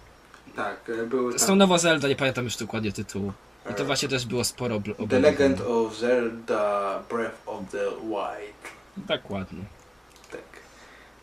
tak, e, były Z tą tam nowa Zelda, nie pamiętam już dokładnie tytułu. I to e, właśnie też było sporo The Legend of Zelda Breath of the Wild. Ładnie. Tak.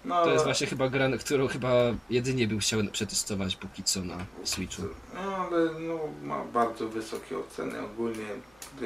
No, To jest właśnie chyba gra, którą chyba jedynie bym chciał przetestować póki co na Switchu. No, ale no, ma bardzo wysokie oceny ogólnie.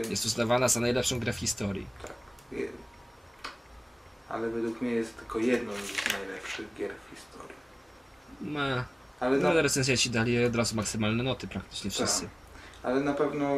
Jest uznawana za najlepszą grę w historii. je- Ale według mnie jest tylko jedną z najlepszych gier w historii. Ma... Ale No, na, recenzenci dali od razu maksymalne noty praktycznie wszyscy. Tak. ale na pewno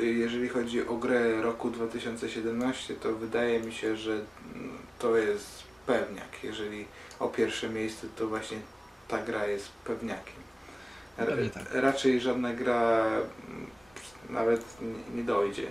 y, jeżeli chodzi o grę roku 2017, to wydaje mi się, że mm, to jest pewniak. Jeżeli o pierwsze miejsce, to właśnie ta gra jest pewniakiem. R- Pewnie tak. Raczej żadna gra mm, nawet nie- nie dojdzie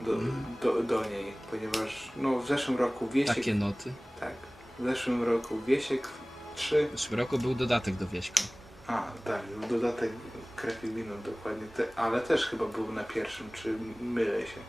do, Mm. do, do niej, ponieważ no, w zeszłym roku Wiesiek, Takie noty. tak, w zeszłym roku Wiesiek 3, W zeszłym roku był dodatek do Wieśka. a tak, dodatek Krew i Wino dokładnie, te, ale też chyba był na pierwszym, czy mylę się?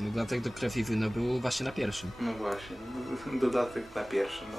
No, dodatek do Krew i Wino był właśnie na pierwszym. No właśnie, dodatek na pierwszym, no.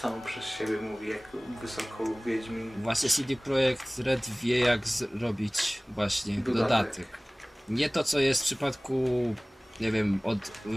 Samo przez siebie mówi, jak wysoko Wiedźmin Właśnie CD Projekt Red wie jak zrobić właśnie Dodatek. dodatek. Nie to co jest w przypadku, nie wiem, od yy,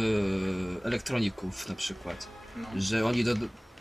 elektroników na przykład. no. Że oni do,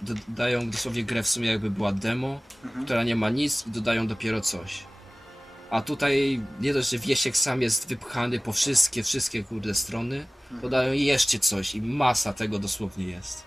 dodają dosłownie grę w sumie jakby była demo, Mhm. która nie ma nic i dodają dopiero coś. A tutaj nie dość, że Wiesiek sam jest wypchany po wszystkie, wszystkie kurde strony, Mhm. dodają jeszcze coś i masa tego dosłownie jest.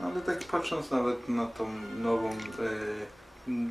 No, Ale tak patrząc nawet na tą nową e,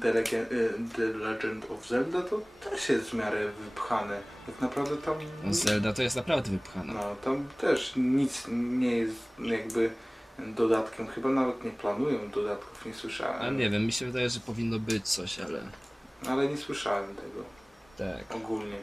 The, Lege- e, The Legend of Zelda, to też jest w miarę wypchane. Tak naprawdę tam, No Zelda to jest naprawdę wypchana. no, tam też nic nie jest jakby dodatkiem. Chyba nawet nie planują dodatków, nie słyszałem. A nie wiem, mi się wydaje, że powinno być coś, ale Ale nie słyszałem tego tak. ogólnie.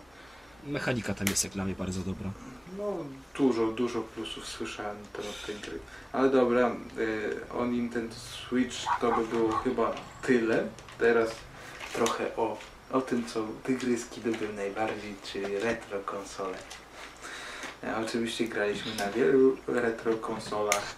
Mechanika tam jest jak dla mnie bardzo dobra. No, dużo, dużo plusów słyszałem na temat tej gry. Ale dobra, y, o Nintendo Switch to by było chyba tyle. Teraz trochę o, o tym, co tygryski lubią najbardziej, czyli retro konsole. E, oczywiście graliśmy na wielu retro konsolach.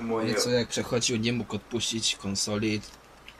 Moje, Nieco jak przechodził, nie mógł odpuścić konsoli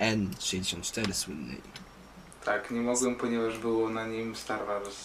N64 słynnej. Tak, nie mogłem, ponieważ było na nim Star Wars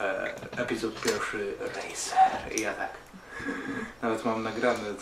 e, epizod pierwszy Racer. I ja tak. Nawet mam nagrane.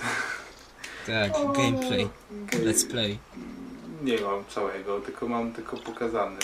Tak, gameplay, let's play. Nie mam całego, tylko mam tylko pokazany.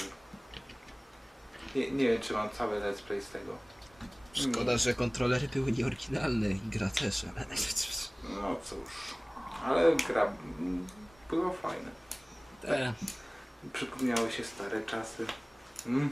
Nie, nie wiem, czy mam cały let's play z tego. Szkoda, że kontrolery były nieoryginalne i gra też, ale... No cóż. Ale gra mm, była fajna. Przypomniały się stare czasy. Mm,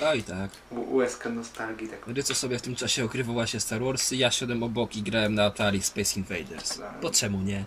tak, i tak. u- łezka nostalgii tak. Ryco sobie w tym czasie ogrywał właśnie Star Warsy, ja siadłem obok i grałem na Atari Space Invaders. Bo czemu nie?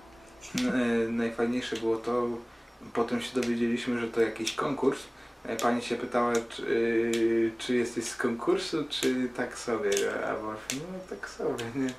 N- e, Najfajniejsze było to, potem się dowiedzieliśmy, że to jakiś konkurs. E, Pani się pytała, czy, y, czy jesteś z konkursu, czy tak sobie, a właśnie, no tak sobie, nie.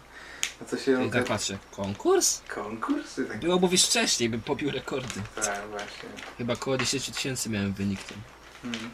A co się I tak patrzę, konkurs? Konkursy, tak. Było wcześniej, bym pobił rekordy. Tak, właśnie. Chyba około 10 tysięcy miałem wynik ten. Mhm.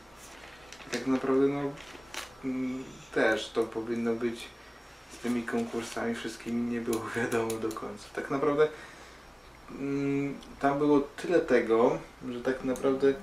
Tak naprawdę, no, mm, też to powinno być z tymi konkursami wszystkimi nie było wiadomo do końca. Tak naprawdę mm, tam było tyle tego, że tak naprawdę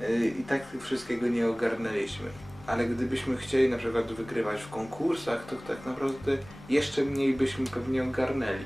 y, i tak wszystkiego nie ogarnęliśmy. Ale gdybyśmy chcieli na przykład wygrywać w konkursach, to tak naprawdę jeszcze mniej byśmy pewnie ogarnęli.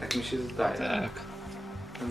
Tak mi się zdaje. Tak.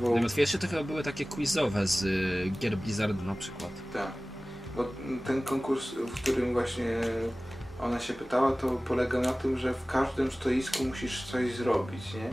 Bo... Najłatwiejsze to chyba były takie quizowe z y, gier Blizzardu na przykład. Tak. Bo ten konkurs, w którym właśnie ona się pytała, to polega na tym, że w każdym stoisku musisz coś zrobić, nie?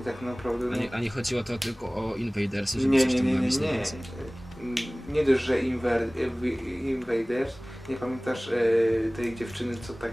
I tak naprawdę... A No, nie, a nie chodziło to tylko o Invadersy, żeby nie, coś nie, tam nie, nie, nie. więcej. Mm, Nie dość, że inver, Invaders, nie pamiętasz e, tej dziewczyny, co tak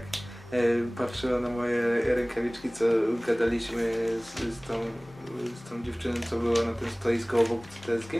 e, patrzyła na moje rękawiczki, co gadaliśmy z, z, tą, z tą dziewczyną, co była na tym stoisku obok TSG?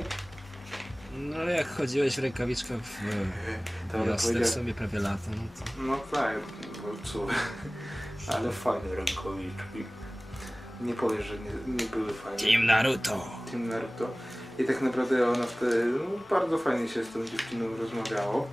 No jak chodziłeś w rękawiczkach w ona z powiedziała, sobie prawie lata, no to... No tak, no co, ale fajne rękawiczki. Nie powiesz, że nie, nie były fajne. Team Naruto! Team Naruto. I tak naprawdę ona wtedy no, bardzo fajnie się z tą dziewczyną rozmawiało.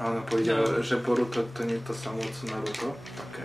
A ona powiedziała, No. że Boruto to nie to samo co Naruto. Tak.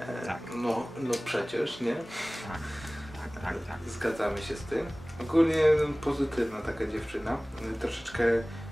E, Tak. No, no przecież, nie? Tak, tak, tak, tak. Zgadzamy się z tym. Ogólnie pozytywna taka dziewczyna. Troszeczkę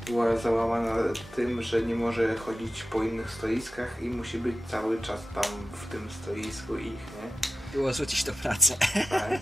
była załamana tym, że nie może chodzić po innych stoiskach i musi być cały czas tam w tym stoisku ich, nie? Było rzucić do pracy. Tak.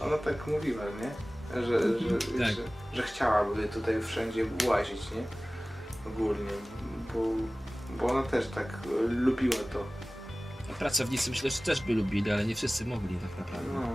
Ona tak mówiła, nie? Że, że, Tak. że, że chciałaby tutaj wszędzie łazić, nie? Ogólnie, bo, bo ona też tak e, lubiła to. Pracownicy myślę, że też by lubili, ale nie wszyscy mogli tak naprawdę. No,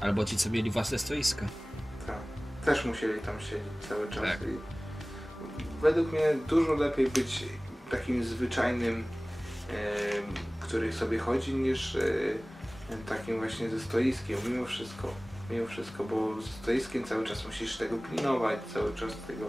Albo ci, co mieli własne stoiska. tak. Też musieli tam siedzieć cały czas. Tak. I według mnie dużo lepiej być takim zwyczajnym, e, który sobie chodzi, niż e, takim właśnie ze stoiskiem, mimo wszystko. Mimo wszystko, bo ze stoiskiem cały czas musisz tego pilnować, cały czas tego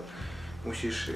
musisz e,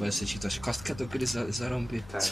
Bo jeszcze ci ktoś kostkę do gry za, zarąbie. tak,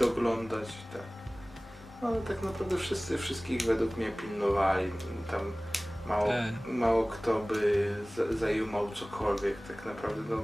doglądać. Tak. No, ale tak naprawdę wszyscy wszystkich według mnie pilnowali. Tam mało, Tak. mało kto by za- zajumał cokolwiek. Tak naprawdę no,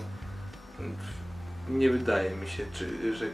nie wydaje mi się, czy, że,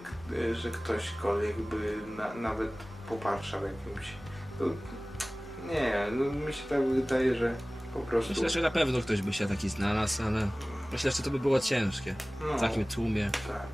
że ktośkolwiek by na, nawet popatrzał jakimś. No, nie, no, mi się tak wydaje, że po prostu. Myślę, że na pewno ktoś by się taki znalazł, ale myślę, że to by było ciężkie. no, W takim tłumie. Tak.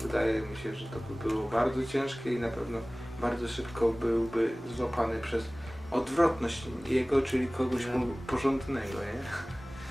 Wydaje mi się, że to by było bardzo ciężkie i na pewno bardzo szybko byłby złapany przez odwrotność jego, czyli kogoś No. po, porządnego,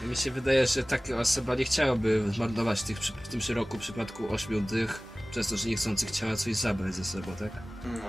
nie? Mi się wydaje, że taka osoba nie chciałaby zmarnować tych, w tym roku przypadku ośmiu dych, przez to, że niechcący chciała coś zabrać ze sobą, tak? No.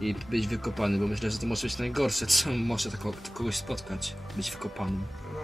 I być wykopany, bo myślę, że to może być najgorsze, co może tako, kogoś spotkać. Być wykopanym. No,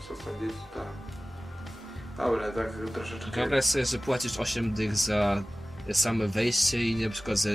w zasadzie tak. Dobra, tak troszeczkę. Wyobraź sobie, że płacisz 8 dych za same wejście i na przykład ze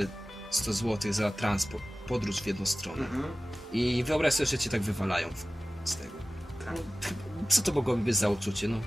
100 zł za transport, podróż w jedną stronę. Mhm. I wyobraź sobie, że cię tak wywalają z tego. Tak. Co to mogłoby być za uczucie, no?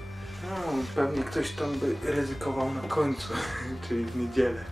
No, pewnie ktoś tam by ryzykował na końcu, czyli w niedzielę.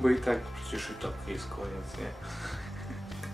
Bo i tak przecież i tak jest koniec, nie?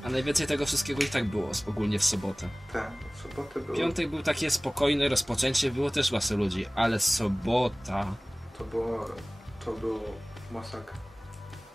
A najwięcej tego wszystkiego i tak było ogólnie w sobotę. Tak, sobotę było. Piątek był takie spokojne rozpoczęcie, było też masę ludzi, ale sobota... To było. To było masakra.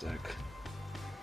Tak.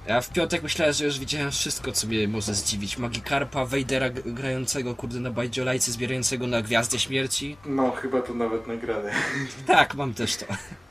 Ja w piątek myślałem, że już widziałem wszystko, co mnie może zdziwić. Magikarpa, g- grającego, kurde, na bajdziolajce, zbierającego na Gwiazdę Śmierci. No, chyba to nawet nagrane. Tak, mam też to.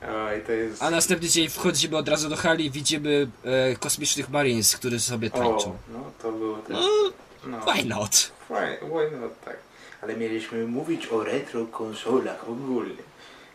A i to jest. A następny dzień wchodzimy od razu do hali i widzimy e, kosmicznych Marines, którzy sobie tańczą. O, no to było też. No, No, why not? Why, why not, tak. Ale mieliśmy mówić o retro konsolach ogólnie.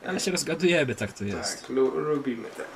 Ale się rozgadujemy, tak to jest. Tak, lu, lubimy tak.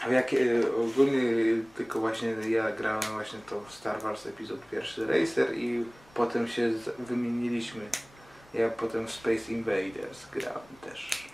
A jak e, ogólnie tylko właśnie ja grałem właśnie to w Star Wars epizod pierwszy Racer i potem się wymieniliśmy. Ja potem w Space Invaders grałem też.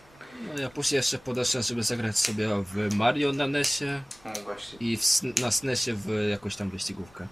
No ja później jeszcze podeszłem, żeby zagrać sobie w Mario na NESie O właśnie, i w, na SNESie w jakąś tam wyścigówkę.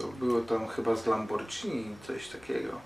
To było tam chyba z Lamborghini coś takiego.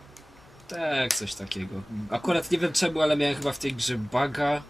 Tak, coś takiego. Akurat nie wiem czemu, ale miałem chyba w tej grze baga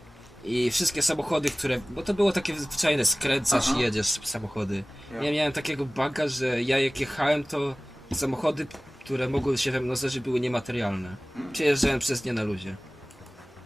i wszystkie samochody, które... Bo to było takie zwyczajne, skręcasz Aha. i jedziesz samochody. Ja. Ja miałem takiego baga, że ja jak jechałem, to samochody, które mogły się we mną zderzyć, były niematerialne. Mm. Przejeżdżałem przez nie na luzie.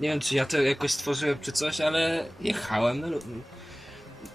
Nie wiem, czy ja to jakoś stworzyłem, czy coś, ale jechałem na lu-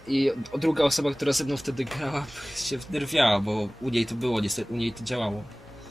I druga osoba, która ze mną wtedy grała, się wnerwiała, bo u niej to było, niestety, u niej to działało.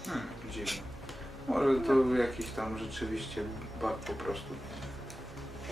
Hmm, dziwne. Może to był jakiś tam rzeczywiście bug po prostu.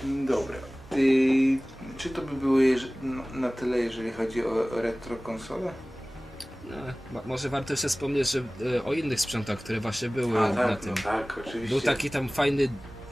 Dobra. Y, czy to by było no, na tyle, jeżeli chodzi o, o retro konsole? No, mo- może warto jeszcze wspomnieć, że e, o innych sprzętach, które właśnie były A na tak, tym. no tak, oczywiście. Był taki tam fajny,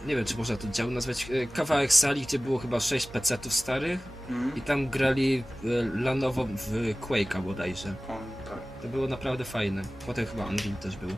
nie wiem czy można to dział nazwać, e, kawałek sali, gdzie było chyba 6 PC-ów starych Mhm. i tam grali e, lanowo w Quake'a bodajże. On, tak. To było naprawdę fajne. Potem chyba Unreal też był.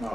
No,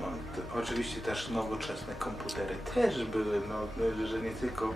no to, oczywiście też nowoczesne komputery też były, no, że nie tylko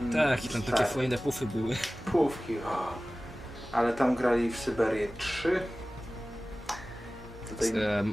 mm, Tak, i tam takie stare. fajne pufy były. Pówki, o. Ale tam grali w Syberię 3. Tutaj s- e,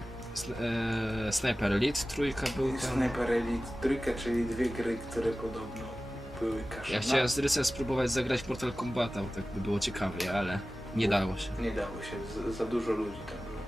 Sniper Elite trójka był tam. Sniper Elite trójka, czyli dwie gry, które podobno były kaszane. Ja chciałem z Rysem spróbować zagrać Mortal Kombat, tak by było ciekawie, ale nie dało się. Nie dało się, za, dużo ludzi tam było.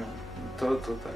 No, to, to tak.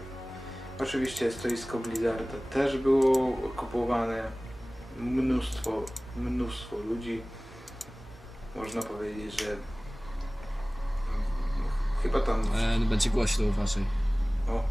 Oczywiście stoisko Blizzarda też było okupowane. mnóstwo, mnóstwo ludzi. Można powiedzieć, że chyba tam E, no będzie głośno, uważaj. O,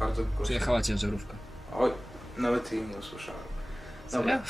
bardzo głośno. Przyjechała ciężarówka. Oj, nawet jej nie usłyszałem. Dobra.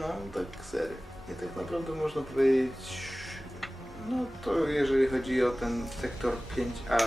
No tak serio. I tak naprawdę można powiedzieć, no to jeżeli chodzi o ten sektor 5A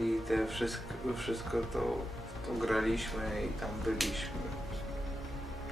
i te wszystko, wszystko to, to graliśmy i tam byliśmy.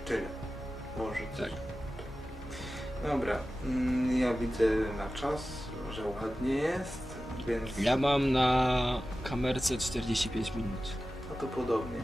Tyle. Może coś. Tak. Dobra, mm, ja widzę na czas, że ładnie jest, więc Ja mam na kamerce 45 minut. no to podobnie.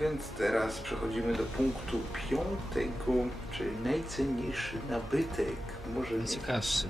Więc teraz przechodzimy do punktu piątego, czyli najcenniejszy nabytek. Może nie, Najciekawszy.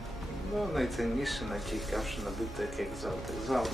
no najcenniejszy, najciekawszy nabytek, jak zwał, tak zwał.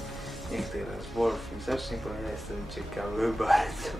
Niech teraz Wolfie zacznie, bo ja jestem ciekawy bardzo.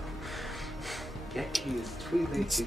Jaki jest twój najcie-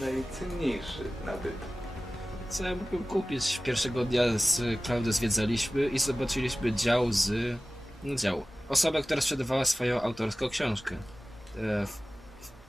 najcenniejszy nabytek? Co ja mógłbym kupić? Pierwszego dnia z Klaudy zwiedzaliśmy i zobaczyliśmy dział z... No dział. Osobę, która sprzedawała swoją autorską książkę. E,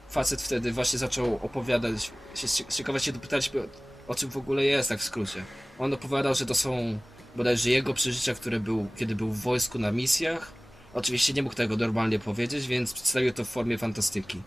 facet wtedy właśnie zaczął opowiadać, się z ciekawości dopytaliśmy o, o czym w ogóle jest, tak w skrócie. On opowiadał, że to są bodajże jego przeżycia, które był, kiedy był w wojsku na misjach. Oczywiście nie mógł tego normalnie powiedzieć, więc przedstawił to w formie fantastyki.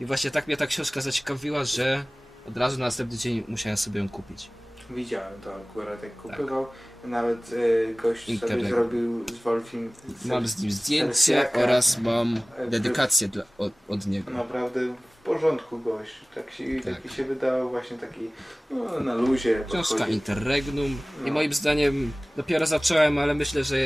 I właśnie tak mnie ta książka zaciekawiła, że od razu na następny dzień musiałem sobie ją kupić. Widziałem to akurat jak kupywał. Nawet e, gość sobie Internet. zrobił z Wolfim Mam z nim zdjęcie oraz mam E, dedykację dla, od, od niego. Naprawdę w porządku gość. Tak się, Tak. taki się wydawał właśnie taki no, na luzie. Książka podchodzi. Interregnum i No. moim zdaniem dopiero zacząłem, ale myślę, że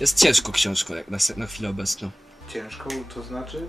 jest ciężko książką jak na, na chwilę obecną. Ciężką to znaczy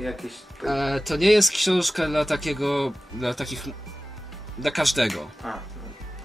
jakieś... E, to nie jest książka dla takiego, dla takich, dla każdego. A,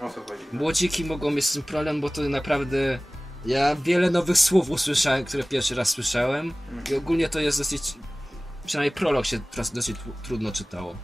o co chodzi? Młodziki mogą mieć z tym problem, bo to naprawdę ja wiele nowych słów usłyszałem, które pierwszy raz słyszałem i ogólnie to jest dosyć, przynajmniej prolog się dosyć tru- trudno czytało.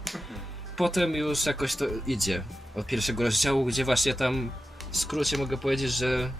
Potem już jakoś to idzie od pierwszego rozdziału, gdzie właśnie tam w skrócie mogę powiedzieć, że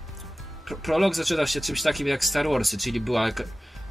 pro prolog zaczynał się czymś takim jak Star Warsy, czyli była,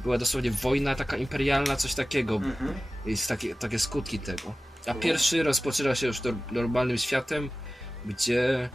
była dosłownie wojna taka imperialna, coś takiego Mhm. i takie, takie skutki tego. A pierwszy rozpoczyna się już nor- normalnym światem, gdzie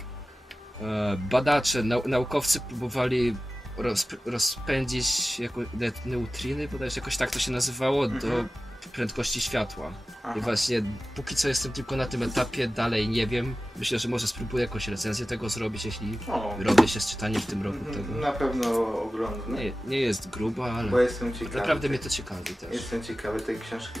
e, badacze, nau naukowcy próbowali rozp rozpędzić jako, ne neutriny, bodajże jakoś tak to się nazywało, do Mhm. Prędkości światła. Aha. I właśnie póki co jestem tylko na tym etapie, dalej nie wiem. Myślę, że może spróbuję jakąś recenzję tego zrobić, jeśli O, robię się z czytaniem w tym roku tego. na pewno oglądam. Nie, nie jest gruba, Bo ale jestem ciekawy. naprawdę tej- mnie to ciekawi też. Jestem ciekawy tej książki.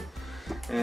E,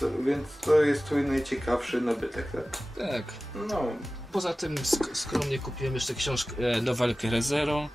to, więc to jest twój najciekawszy nabytek, tak? Tak. No. Poza tym sk- skromnie kupiłem jeszcze książkę e, Nowelkę Rezero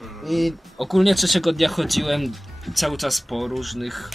mm, i ogólnie trzeciego dnia chodziłem cały czas po różnych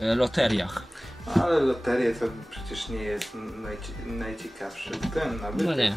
loteriach. Ale loterie to przecież nie jest najci najciekawszy ten nabytek. No nie,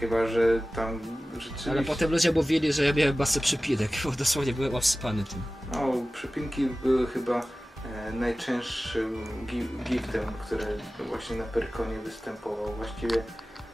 Chyba, że tam rzeczywiście... ale potem ludzie mówili, że ja miałem masę przypinek, bo dosłownie byłem obsypany tym. No, przypinki były chyba e, najczęstszym gi giftem, który właśnie na Pyrkonie występował. Właściwie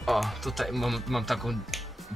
O, tutaj mam, mam taką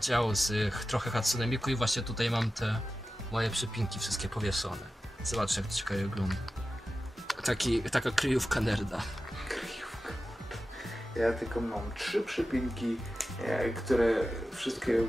dział z e, trochę Hatsune Miku i właśnie tutaj mam te moje przypinki wszystkie powieszone. Zobacz jak to ciekawie wygląda. Taki, taka kryjówka nerda. kryjówka. Ja tylko mam trzy przypinki, e, które wszystkie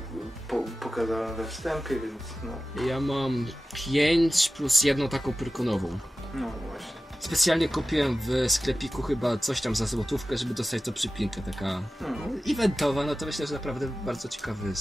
po pokazałem we wstępie, więc no, Ja mam 5 plus jedną taką pyrkonową. no właśnie. Specjalnie kupiłem w sklepiku chyba coś tam za złotówkę, żeby dostać tą przypinkę, taka No, eventowa, no to myślę, że naprawdę bardzo ciekawy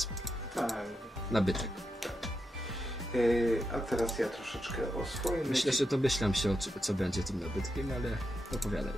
tak. nabytek. E, a teraz ja troszeczkę o swoim. Myślę, że domyślam się, o co- będzie tym nabytkiem, ale opowiadaj.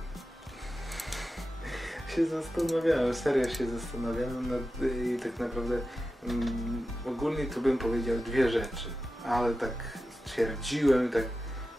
się zastanawiałem, serio się zastanawiałem nad, i tak naprawdę mm, ogólnie to bym powiedział dwie rzeczy, ale tak stwierdziłem, tak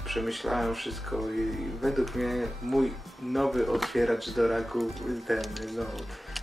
przemyślałem wszystko i, i według mnie mój nowy otwieracz do raków, ten no,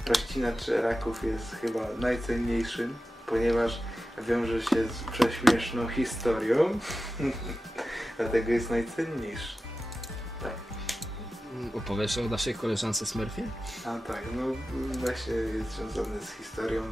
rozcinacz raków jest chyba najcenniejszym, ponieważ wiąże się z prześmieszną historią, dlatego jest najcenniejszy. Tak. Opowiesz o naszej koleżance Smurfie? A tak, no właśnie jest związany z historią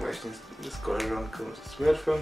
właśnie z, z koleżanką Smurfem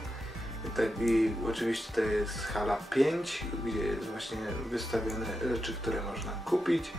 I, tak, I oczywiście to jest hala 5, gdzie jest właśnie wystawione rzeczy, które można kupić.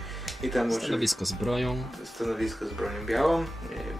I tam Stanowisko z bronią. stanowisko z bronią białą. E,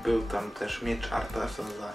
Był tam też miecz Artasa za,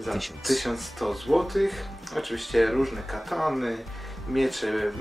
za Tysiąc. 1100 zł. Oczywiście różne katany, miecze mm,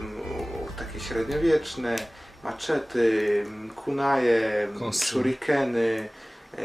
takie średniowieczne, maczety, mm, kunaje, Kosy. shurikeny, e,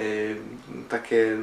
takie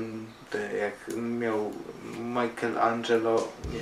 te jak miał Michelangelo, nie,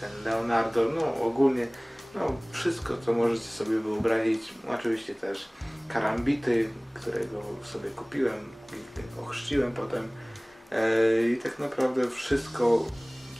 ten Leonardo, no ogólnie no, wszystko, co możecie sobie wyobrazić. Oczywiście też karambity, którego sobie kupiłem ochrzciłem potem. E, I tak naprawdę wszystko,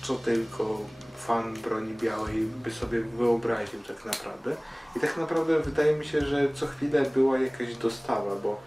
co tylko fan broni białej by sobie wyobraził tak naprawdę. I tak naprawdę wydaje mi się, że co chwilę była jakaś dostawa, bo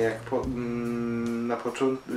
jak po, mm, na początku,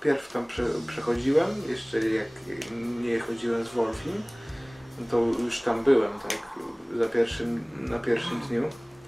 pierw tam prze, przechodziłem, jeszcze jak nie chodziłem z Wolfim, to już tam byłem, tak, za pierwszym, na pierwszym dniu.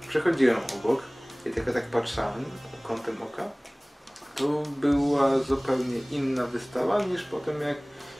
Przechodziłem obok i tylko tak patrzałem kątem oka. To była zupełnie inna wystawa niż potem jak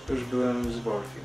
już byłem z Wolfim.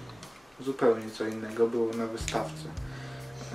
Zupełnie co innego było na wystawce.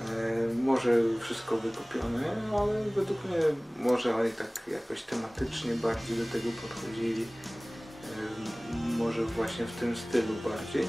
E, może wszystko wykupione, ale według mnie może oni tak jakoś tematycznie bardziej do tego podchodzili. E, może właśnie w tym stylu bardziej.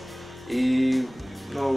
I no,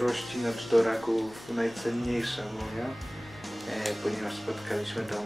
rościnacz do raków najcenniejsza moja, ponieważ spotkaliśmy tam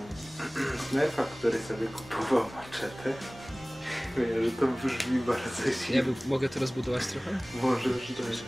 Smurfa, który sobie kupował maczetę. Wiem, że to brzmi bardzo Ja dziwnie. bym, mogę to rozbudować trochę? Możesz też.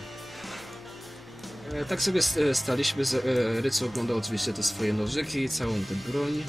E, Tak sobie e, staliśmy, z, e, Rycu oglądał oczywiście te swoje nożyki i całą tę broń.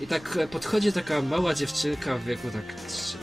I tak e, podchodzi taka mała dziewczynka w wieku tak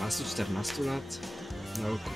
13-14 lat na oko.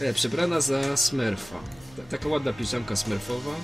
E, przebrana za Smurfa. Ta, taka ładna piżamka Smurfowa.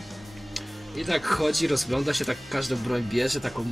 I tak chodzi, rozgląda się, tak każdą broń bierze, taką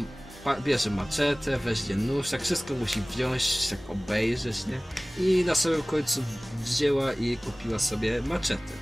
bierze maczetę, weźmie nóż, tak wszystko musi wziąć, tak obejrzeć, nie? I na samym końcu wzięła i kupiła sobie maczetę.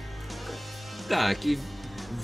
Tak, i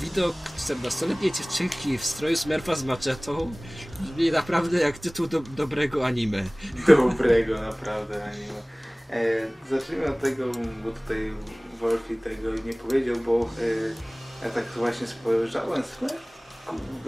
widok 14-letniej dziewczynki w stroju Smurfa z maczetą brzmi naprawdę jak tytuł do, dobrego anime. Dobrego naprawdę anime. E, zacznijmy od tego, bo tutaj Wolfi tego nie powiedział, bo e, ja tak właśnie spojrzałem sobie,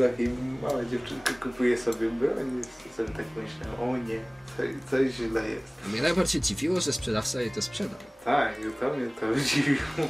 takiej mała dziewczynka kupuje sobie broń i sobie tak myślę, o nie, coś, coś źle jest. Mnie najbardziej dziwiło, że sprzedawca jej to sprzedał. Tak, to mnie to dziwiło,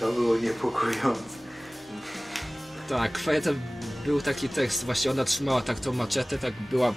to było niepokojące. Tak, pamiętam, był taki tekst, właśnie ona trzymała tak tą maczetę, tak była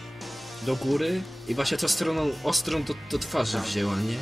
do góry i właśnie to stroną ostrą do, do twarzy wzięła, nie?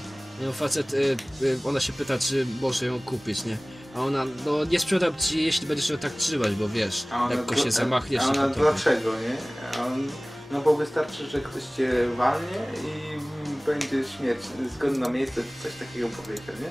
No facet, y, y, ona się pyta, czy może ją kupić, nie? A ona, no nie sprzedam ci, jeśli będziesz ją tak trzymać, bo wiesz, ona lekko się zamachniesz a ona dlaczego, nie? On, no bo wystarczy, że ktoś cię walnie i będzie śmierć, zgon na miejsce, coś takiego powiedział, nie?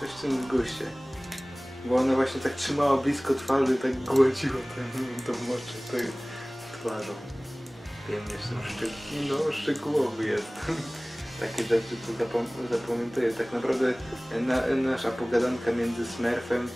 Coś w tym guście. Bo ona właśnie tak trzymała blisko twarzy, tak gładziła tą moczę twarzą. Wiem, jestem szczeg no, szczegółowy jest. Takie rzeczy to zapom- zapamiętuję. Tak naprawdę na, nasza pogadanka między Smurfem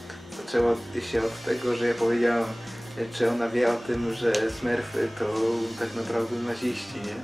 zaczęła się od tego, że ja powiedziałem, czy ona wie o tym, że Smurfy to tak naprawdę naziści, nie?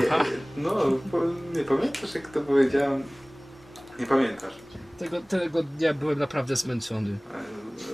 Je, no, po, nie pamiętasz jak to powiedziałem? Nie pamiętasz. Tego, tego dnia byłem naprawdę zmęczony.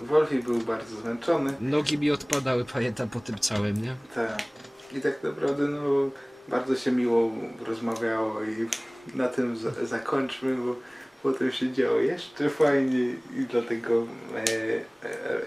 Wolfi był bardzo zmęczony. Nogi mi odpadały, pamiętam po tym całym, nie? Tak. I tak naprawdę no, bardzo się miło rozmawiało i na tym za- zakończmy, bo potem się działo jeszcze fajniej i dlatego e, e,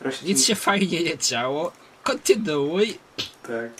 roślin... Nic się fajnie nie działo. Kontynuuj. Tak.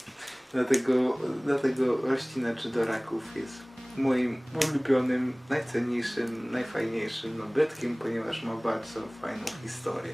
Dlatego, dlatego roślinaczy do raków jest moim ulubionym, najcenniejszym, najfajniejszym nabytkiem, ponieważ ma bardzo fajną historię.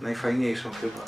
Najfajniejszą chyba.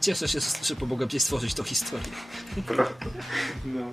Cieszę się, że pomogłem ci stworzyć tą historię. No.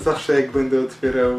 Zawsze jak będę otwierał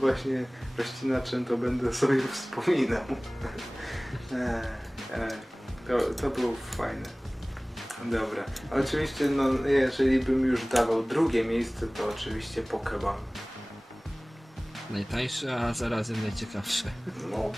właśnie roślinaczem, to będę sobie wspominał. E, e, to, to było fajne. Dobra. Oczywiście, no, jeżeli bym już dawał drugie miejsce, to oczywiście Pokémon. Najtańsze, a zarazem najciekawsze. No,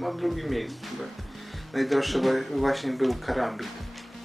na drugim miejscu. Tak. Najdroższy właśnie był Karambit.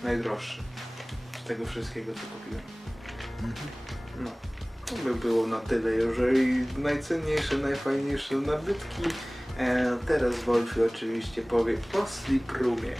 Najdroższy. Z tego wszystkiego, co kupiłem. No. to by było na tyle. Jeżeli najcenniejsze, najfajniejsze nabytki, e, teraz Wolfie oczywiście powie o Sleep Roomie.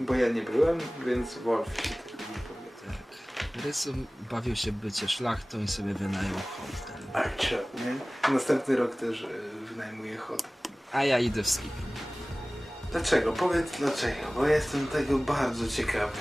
Bo ja nie byłem, więc Wolfie się tego nie powie. Tak. Rysum bawił się bycie szlachtą i sobie wynajął hotel. Archer, nie? Następny rok też e, wynajmuje hotel. A ja idę w skip. Dlaczego? Powiedz dlaczego, bo jestem tego bardzo ciekawy.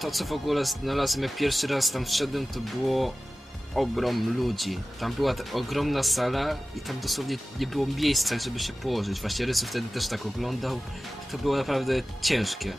To co w ogóle znalazłem jak pierwszy raz tam wszedłem to było ogrom ludzi. Tam była ta ogromna sala i tam dosłownie nie było miejsca, żeby się położyć. Właśnie Rysu wtedy też tak oglądał. To było naprawdę ciężkie.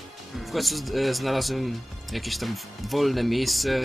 W końcu z- e, znalazłem jakieś tam wolne miejsce.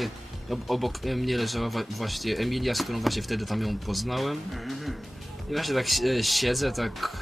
Ob- Obok mnie leżała właśnie Emilia, z którą właśnie wtedy tam ją poznałem. Mhm. I właśnie tak e, siedzę, tak.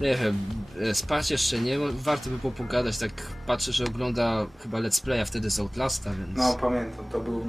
Nie wiem, e, spać jeszcze nie, warto by było pogadać, tak patrzę, że ogląda chyba let's playa wtedy z Outlasta, więc... No pamiętam, to był.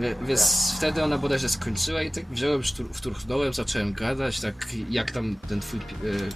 Wie- Więc wtedy ona bodajże skończyła i tak wziąłem, sztur- wturchnąłem, zacząłem gadać, tak jak tam ten twój e,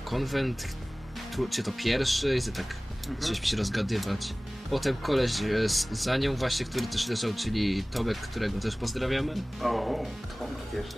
konwent, tu- czy to pierwszy, i tak Mhm. się rozgadywać. Potem koleś e, z- za nią właśnie, który też leżał, czyli Tomek, którego też pozdrawiamy. O, Tomek jeszcze.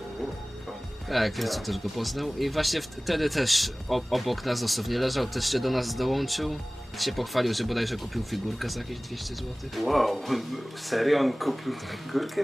Tak, Rycu też go poznał i właśnie wtedy też obok nas dosłownie leżał, też się do nas dołączył. Się pochwalił, że bodajże kupił figurkę za jakieś 200 zł. Wow, serio on kupił górkę?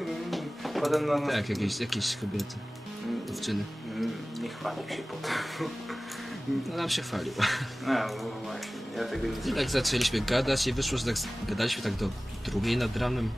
Potem na nas... Tak, jakieś, jakieś kobiety, Mm, dziewczyny. mm, Nie chwalił się potem. No nam się chwalił. No no właśnie, ja tego nie I tak zaczęliśmy gadać i wyszło, że tak gadaliśmy tak do drugiej nad ranem.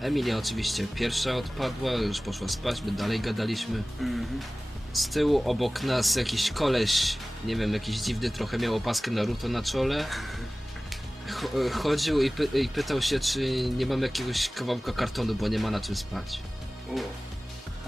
Emilia oczywiście pierwsza odpadła, już poszła spać, my dalej gadaliśmy. Mhm. Z tyłu obok nas jakiś koleś, nie wiem, jakiś dziwny trochę miał opaskę Naruto na czole. Cho- Chodził i, py i pytał się, czy nie mam jakiegoś kawałka kartonu, bo nie ma na czym spać.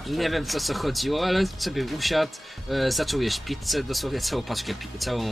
Nie wiem co co chodziło, ale sobie usiadł, e, zaczął jeść pizzę, dosłownie całą paczkę, pi całą,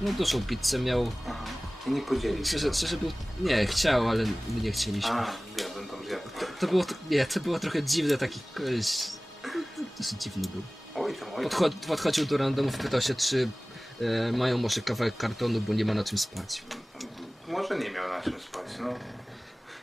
no dużą pizzę miał. Aha. I nie podzielił się. Szczerze, szczerze był, nie, chciał, ale my nie chcieliśmy. A, tam to było, nie, to było trochę dziwne, taki koleś, dosyć dziwny był. Podcho podchodził do randomów, pytał się, czy e, mają może kawałek kartonu, bo nie ma na czym spać. Może nie miał na czym spać, no.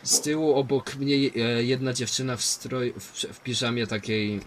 Z tyłu obok mnie e, jedna dziewczyna w stroj, w, w piżamie takiej,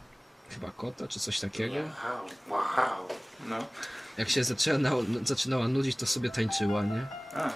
chyba kota, czy coś takiego. Wow, wow. No. Jak się zaczyna, zaczynała nudzić, to sobie tańczyła, nie? A,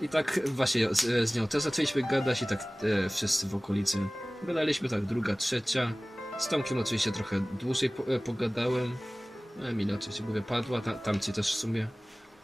I tak właśnie z, z nią też zaczęliśmy gadać i tak e, wszyscy w okolicy. Gadaliśmy tak druga, trzecia. Z Tomkiem oczywiście trochę dłużej po, e, pogadałem. No, Emilia oczywiście mówię padła, ta, tamci też w sumie.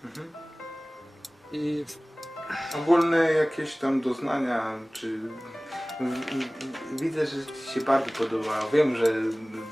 mhm. I Ogólne jakieś tam doznania, czy... w- w- Widzę, że Ci się bardzo podobało. Wiem, że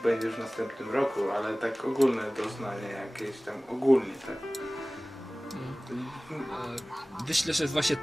będziesz w następnym roku, ale tak ogólne doznania jakieś tam ogólnie, tak? e, myślę, że właśnie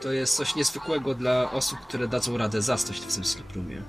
to jest coś niezwykłego dla osób, które dadzą radę zasnąć w tym sleep roomie.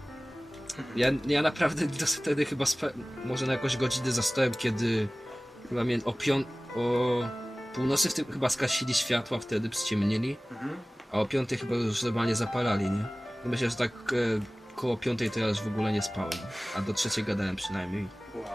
Ja, ja naprawdę do- wtedy chyba może na jakąś godzinę zastałem, kiedy chyba o pią... o północy w tym chyba skasili światła wtedy, przyciemnili. Mhm. A o piątej chyba już normalnie zapalali, nie? No myślę, że tak e, koło piątej to ja już w ogóle nie spałem. A do trzeciej gadałem przynajmniej. Wow.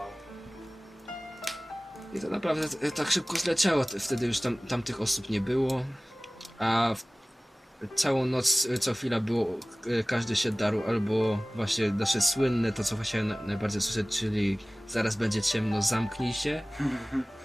I to naprawdę e, tak szybko zleciało. Wtedy już tam, tam tych osób nie było. A w, całą noc e, co chwila było, e, każdy się darł, albo właśnie nasze słynne, to co właśnie na, najbardziej słyszeć, czyli zaraz będzie ciemno, zamknij się.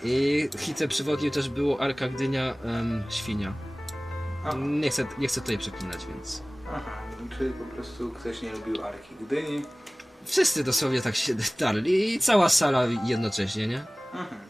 I hitem przewodnim też było Arka Gdynia, em, Świnia. Aha. Nie chcę, nie chcę tutaj przeklinać, więc... Aha, czyli po prostu ktoś nie lubił Arki Gdyni. Wszyscy dosłownie tak się darli i cała sala jednocześnie, nie? Mhm.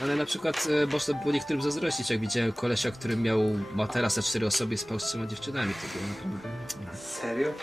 Ale na przykład e, można było niektórym zazdrościć, jak widziałem kolesia, który miał materac na cztery osoby i spał z trzema dziewczynami. To było naprawdę... Serio?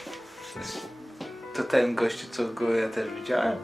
To ten gościu, co go ja też widziałem?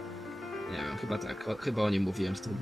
Nie wiem, chyba tak. O, chyba o nim mówiłem wtedy.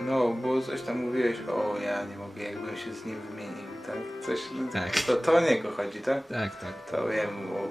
No, bo coś tam mówiłeś, o ja nie mogę, jakbym się z nim wymienił, tak? Coś, no, Tak. To, to o niego chodzi, tak? Tak, tak. To wiem, bo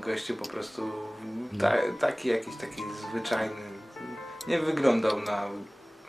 gościu po prostu No. ta, taki jakiś taki zwyczajny, nie wyglądał na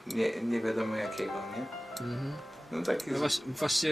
nie, nie wiadomo jakiego, nie? Mhm. No taki No właśnie, właśnie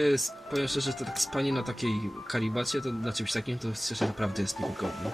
powiem szczerze, że to tak spanie na takiej karibacie, to na czymś takim, to szczerze naprawdę jest niewygodne.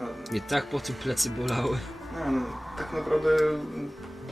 no, Mnie tak po tym plecy bolały. no, no, tak naprawdę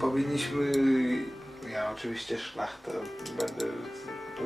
powinniśmy, ja oczywiście szlachta będę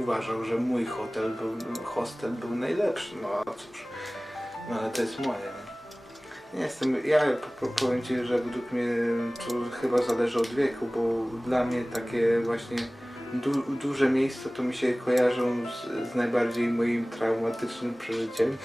uważał, że mój hotel był, hostel był najlepszy, no a cóż, no ale to jest moje, nie? Nie jestem, ja po- po- powiem Ci, że według mnie to chyba zależy od wieku, bo dla mnie takie właśnie du, duże miejsca to mi się kojarzą z, z najbardziej moim traumatycznym przeżyciem.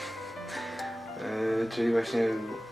E, czyli właśnie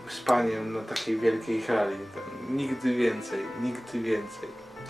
spaniem na takiej wielkiej hali. Tam nigdy więcej, nigdy więcej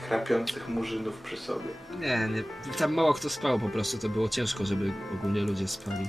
chrapiących murzynów przy sobie. Nie, nie. Tam mało kto spał po prostu, to było ciężko, żeby ogólnie ludzie spali.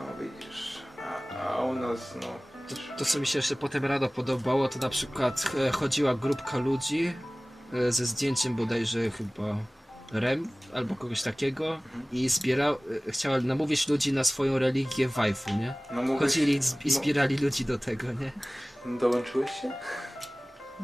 O widzisz, a, a u nas no... To, co mi się jeszcze potem rano podobało, to na przykład e, chodziła grupka ludzi e, ze zdjęciem bodajże chyba Rem albo kogoś takiego i zbierał, e, chciała namówić ludzi na swoją religię waifu, nie? no mogłeś- Chodzili i zbierali ludzi do tego, nie? Dołączyłeś się?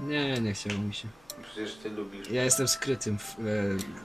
Nie, nie chciało mi się. Przecież Ty lubisz. Ja jestem skrytym w,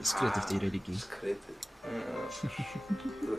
e, skryty w tej religii. Skryty.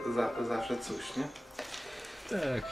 No, za, zawsze coś, nie? Tak.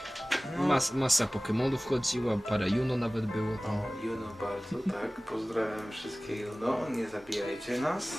No. Mas, masa Pokemonów chodziła, parę Juno nawet było tam. O, Juno bardzo, tak. Pozdrawiam wszystkie Juno. Nie zabijajcie nas.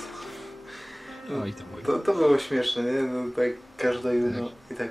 Oj tam, oj. To, to było śmieszne, nie? No tak każda Juno i tak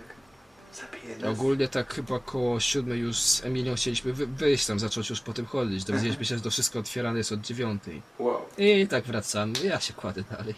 zabije nas. Ogólnie tak chyba koło siódmej już z Emilią chcieliśmy wy wyjść tam, zacząć już po tym chodzić. Dowiedzieliśmy się, że to wszystko otwierane jest od dziewiątej. Wow. I tak wracamy, ja się kładę dalej.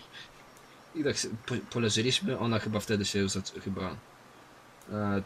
I tak się po poleżeliśmy, ona chyba wtedy się już zac- chyba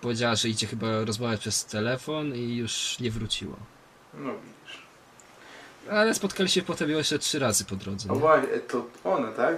powiedziała, że idzie chyba rozmawiać przez telefon i już nie wróciła. No widzisz. Ale spotkaliśmy się potem jeszcze trzy razy po drodze. O Nie? właśnie, to ona, tak?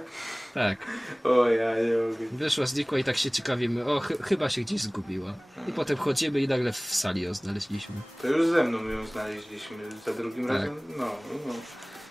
Tak. O ja nie mogę. Wyszła, znikła i tak się ciekawimy, o chy chyba się gdzieś zgubiła. I potem chodzimy i nagle w sali ją znaleźliśmy. To już ze mną ją znaleźliśmy. Za drugim Tak. razem? No, no.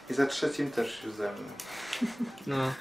I za trzecim też już ze mną. No.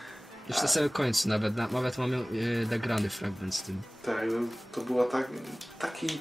Już na samym końcu nawet, na, nawet mamy e, nagrany fragment z tym. Tak, no, to było tak, taki,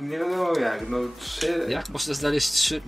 nie wiadomo jak, no trzy... Jak można znaleźć trzy,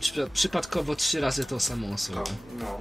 przy, przypadkowo trzy razy tą samą osobę? To, no,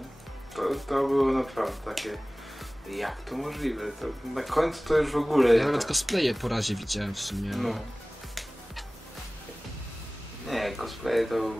to, to było naprawdę takie, jak to możliwe, to na końcu to już w ogóle... Ja nawet cosplaye po razie widziałem w sumie. No. Nie, cosplay to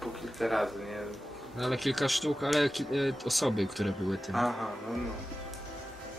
po kilka razy, nie? No, Ale kilka sztuk, ale ki, e, osoby, które były tym. Aha, no no.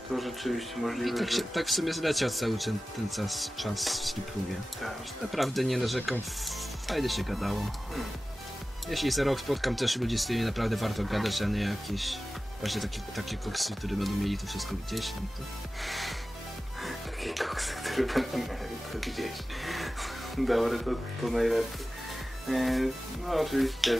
To rzeczywiście I możliwe, tak, się, że... tak w sumie zleciał cały ten, ten czas, czas w Sleeproomie. Tak. Naprawdę nie narzekam, fajnie się gadało. Hmm. Jeśli za rok spotkam też ludzi, z którymi naprawdę warto gadać, a nie jakieś właśnie takie, takie koksy, które będą mieli to wszystko gdzieś, no to... Takie koksy, które będą mieli to gdzieś. Dobre, to, to najlepiej. E, No oczywiście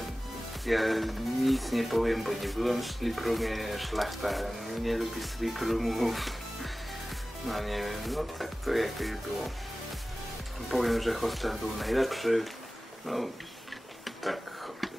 ja nic nie powiem, bo nie byłem w sleep roomie, szlachta nie lubi sleep roomów. No nie wiem, no tak to jakoś było. Powiem, że hostel był najlepszy. No tak,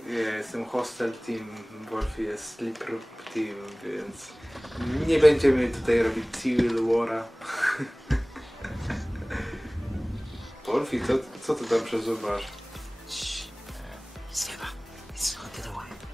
ja jestem hostel team, Wolfie jest sleep room team, więc nie będziemy tutaj robić Civil War'a. Wolfie, co, co ty tam przesuwasz?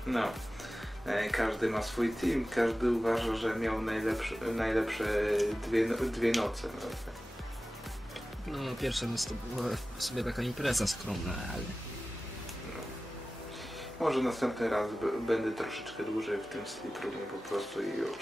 No. E, Każdy ma swój team, każdy uważa, że miał najlepsze, najlepsze dwie, no- dwie noce. No. No, pierwsza noc to była w sumie taka impreza skromna, ale... Może następny raz będę troszeczkę dłużej w tym sleep roomie po prostu i już.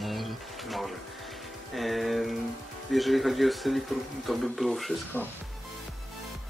Może. Może. Em, Jeżeli chodzi o sleep room, to by było wszystko.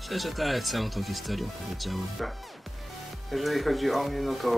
Szczerze tak, całą tą historię powiedziałem. Jeżeli chodzi o mnie, no to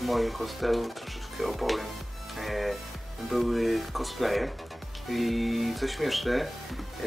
w moim hostelu troszeczkę opowiem. E, były cosplaye i co śmieszne,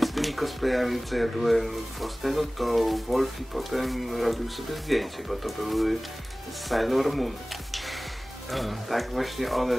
e, z tymi cosplayami, co ja byłem w hostelu, to Wolfi potem robił sobie zdjęcie, bo to były z Sailor Moon. A, Tak właśnie one,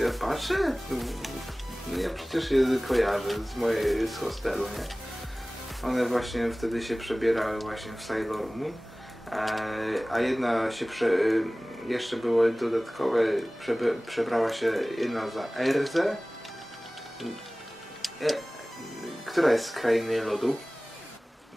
ja patrzę, no ja przecież je kojarzę z mojej, z hostelu, nie? One właśnie wtedy się przebierały właśnie w Sailor Moon, e, a jedna się prze, y, jeszcze były dodatkowe, przebrała się jedna za Erzę, e, która jest z Krainy Lodu?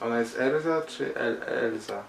Ona jest Erza czy El, Elza?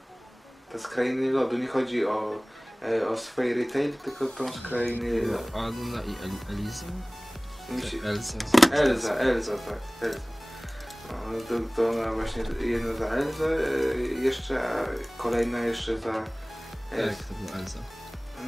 Ta z Krainy Lodu, nie chodzi o, e, o swój retail, tylko tą z Krainy Lodu. Anna i El Eliza? Elza? Elza, Elza, tak, Elza. No, to, to ona właśnie jedna za Elzę, e, jeszcze, a kolejna jeszcze za... Tak, to była Elza.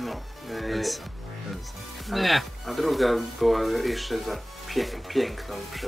No. e, Elsa. Elza. Nie, A druga była jeszcze za pie piękną. Prze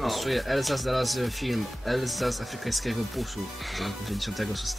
no, czuję Elza znalazłem film Elza z afrykańskiego buszu z roku 96.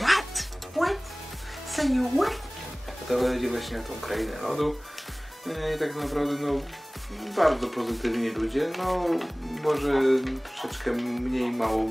What? What? Say you what? To będzie właśnie na tą krainę lodu. E, I tak naprawdę no bardzo pozytywni ludzie. No może troszeczkę mniej mało,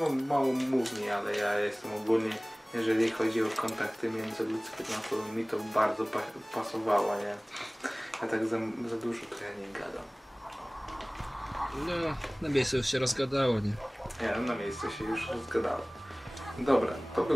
no, mało mówni, ale ja jestem ogólnie, jeżeli chodzi o kontakty międzyludzkie, no to mi to bardzo pa pasowało, nie? A tak za, za dużo to ja nie gadam. No, na miejscu już się rozgadało, nie? Nie, na miejsce się już zgadało. Dobra, to by,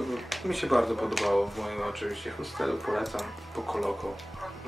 mi się bardzo podobało w moim oczywiście hostelu, polecam po Koloko.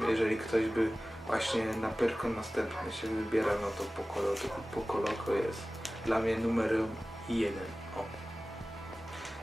Jeżeli ktoś by właśnie na Pyrkon następny się wybiera, no to po Koloko, po Koloko jest dla mnie numerem jeden. O.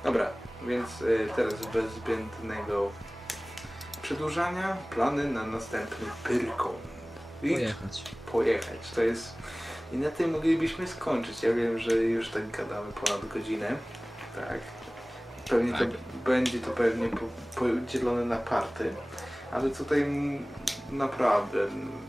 Dobra, więc y, teraz bez zbędnego przedłużania, plany na następny Pyrkon. I Pojechać. pojechać. To jest. I na tym moglibyśmy skończyć. Ja wiem, że już tak gadamy ponad godzinę. Tak. Pewnie Tak. to będzie to pewnie po, podzielone na party. Ale tutaj naprawdę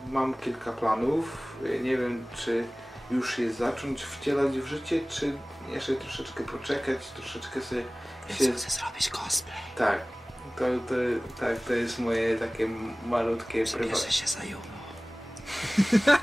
mam kilka planów. Nie wiem, czy już je zacząć wcielać w życie, czy jeszcze troszeczkę poczekać, troszeczkę sobie się chcę zrobić cosplay. tak. To, to, tak, to jest moje takie malutkie prywatne. się za Juno.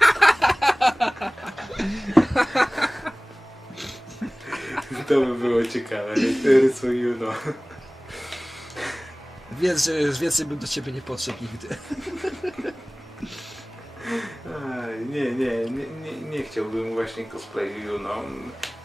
To by było ciekawe, nie? Rysuję, no. Wiedz, więcej bym do ciebie nie podszedł nigdy. Nie, nie, nie, nie, chciałbym właśnie cosplayu, no.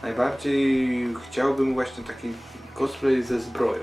Najbardziej chciałbym właśnie taki cosplay ze zbroją.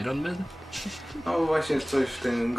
Iron Man? No właśnie coś w ten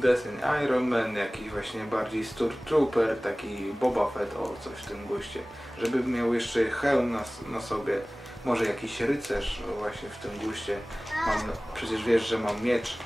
deseń Iron Man, jakiś właśnie bardziej Stormtrooper, taki Boba Fett, o coś w tym guście. Żeby miał jeszcze hełm na, na sobie, może jakiś rycerz o, właśnie w tym guście. Mam, przecież wiesz, że mam miecz.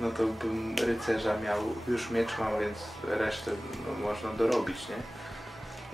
No to bym rycerza miał, już miecz mam, więc resztę no, można dorobić, nie?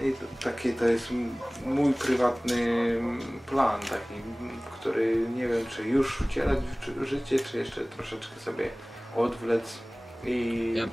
I to, takie to jest mój prywatny plan, taki, który nie wiem, czy już wcielać w ży- życie, czy jeszcze troszeczkę sobie odwlec i... Ja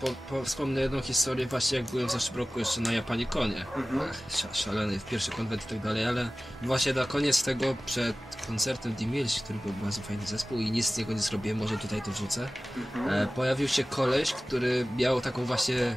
po, po, wspomnę jedną historię właśnie jak byłem w zeszłym roku jeszcze na Japanii konie. Mhm. Ach, sza- szaleny, w pierwszy konwent i tak dalej, ale właśnie na koniec tego, przed koncertem Mills, który był bardzo fajny zespół i nic z niego nie zrobiłem, może tutaj to wrzucę, Mhm. e, pojawił się koleś, który miał taką właśnie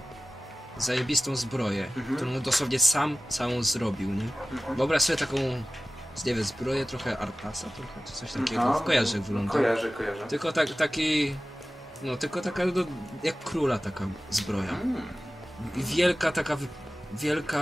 zajebistą zbroję, Mhm. którą dosłownie sam całą zrobił, nie? Mhm. Wyobraź sobie taką, nie wiem, zbroję trochę Artasa trochę, czy coś takiego, Aha. kojarzę jak wygląda. Kojarzę, kojarzę. Tylko tak, taki, no tylko taka, no, jak króla taka zbroja. Mm. I wielka taka, wielka,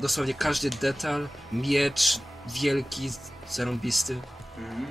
dosłownie każdy detal, miecz wielki, zarąbisty. Mm.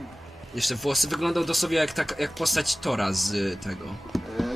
Jeszcze włosy wyglądał dosłownie jak, tak, jak postać Tora z y, tego.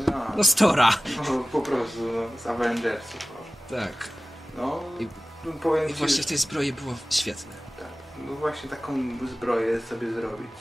E, a, No z Tora! no, po prostu no, z Avengersów. no. Tak. No, I- no, powiem I ci, właśnie w tej zbroi było świetne. tak, no właśnie taką zbroję sobie zrobić.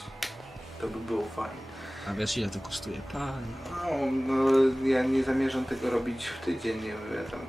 To by było fajnie. A wiesz ile to kosztuje? Panie. No, no ja nie zamierzam tego robić w tydzień, nie wiem, ja tam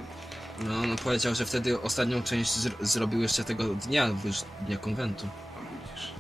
No, no powiedział, że wtedy ostatnią część zr zrobił jeszcze tego dnia, wiesz, dnia konwentu. No widzisz.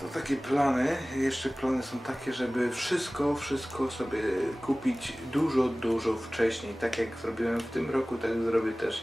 To takie plany, jeszcze plany są takie, żeby wszystko, wszystko sobie kupić dużo, dużo wcześniej. Tak jak zrobiłem w tym roku, tak zrobię też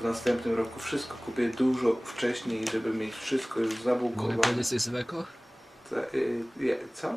w następnym roku. Wszystko kupię dużo wcześniej, żeby mieć wszystko już Mogę zabukowane. powiedzieć coś złego? Co? y, je- Co?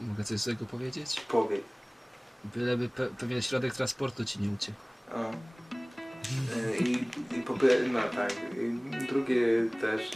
Mogę coś złego powiedzieć? Powiedz. Byleby pe pewien środek transportu ci nie uciekł. O. E, I, i po, no tak, i drugie też,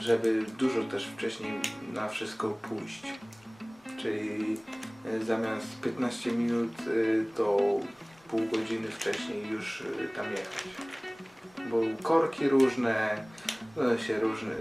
żeby dużo też wcześniej na wszystko pójść. Czyli zamiast 15 minut to pół godziny wcześniej już tam jechać. Bo korki różne, no się różne.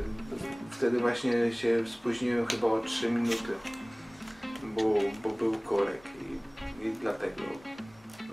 Wtedy właśnie się spóźniłem chyba o 3 minuty, bo, bo był korek i, i dlatego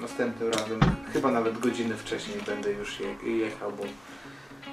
następnym razem chyba nawet godzinę wcześniej będę już je, jechał, bo,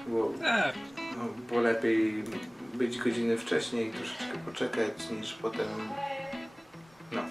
bo, Tak. no, bo lepiej być godzinę wcześniej i troszeczkę poczekać niż potem no.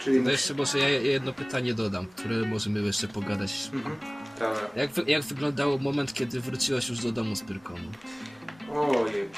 Czyli To jeszcze może ja jedno pytanie dodam, które możemy jeszcze pogadać. Mhm. Dobra. Jak, wy, jak wyglądał moment, kiedy wróciłeś już do domu z Pyrkonu? Ojej.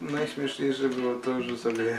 Najśmieszniejsze było to, że sobie...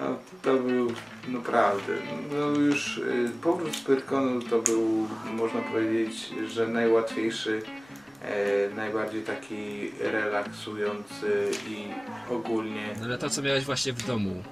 No, to był naprawdę, no już y, powrót z Pyrkonu to był, można powiedzieć, że najłatwiejszy, e, najbardziej taki relaksujący i ogólnie No ale to co miałeś właśnie w domu,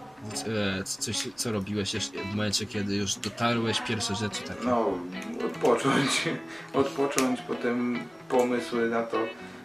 coś co robiłeś jeszcze w momencie kiedy już dotarłeś, pierwsze rzeczy takie. no, odpocząć, odpocząć, potem pomysły na to,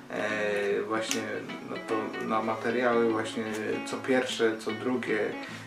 e, właśnie no to na materiały właśnie co pierwsze, co drugie,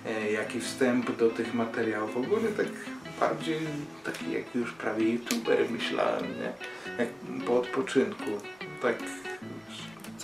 e, jaki wstęp do tych materiałów. Ogólnie tak bardziej taki jak już prawie youtuber myślałem, nie? Jak po odpoczynku. Tak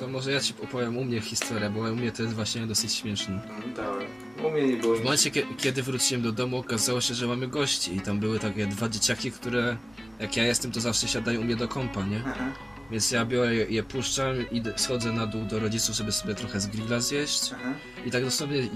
To może ja ci opowiem u mnie historię, bo u mnie to jest właśnie dosyć śmieszne. dałem. U mnie nie było W nic. momencie, kie- kiedy wróciłem do domu, okazało się, że mamy gości i tam były takie dwa dzieciaki, które jak ja jestem, to zawsze siadają u mnie do kąpa, nie? Aha, Więc ja biorę je, je puszczam i d- schodzę na dół do rodziców, żeby sobie trochę z grilla zjeść. aha, I tak dosłownie i-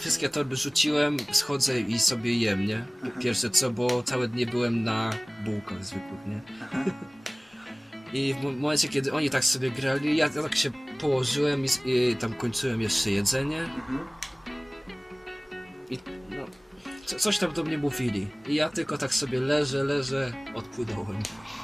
wszystkie torby rzuciłem, schodzę i sobie jem, nie? Pierwsze co, bo całe dnie byłem na bułkach zwykłych, nie? aha. I w mo- momencie, kiedy oni tak sobie grali, ja tak się położyłem i, i tam kończyłem jeszcze jedzenie Mhm. i no, co, coś tam do mnie mówili. I ja tylko tak sobie leżę, leżę, odpłynąłem.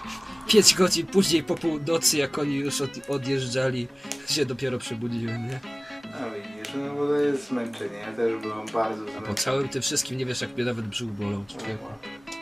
Pięć godzin później po północy, jak oni już od, odjeżdżali, się dopiero przebudziłem, nie? A widzisz, no bo to jest zmęczenie. Ja też byłem bardzo Po zmęczony. całym tym wszystkim nie wiesz, jak mnie nawet brzuch bolał. człowieku.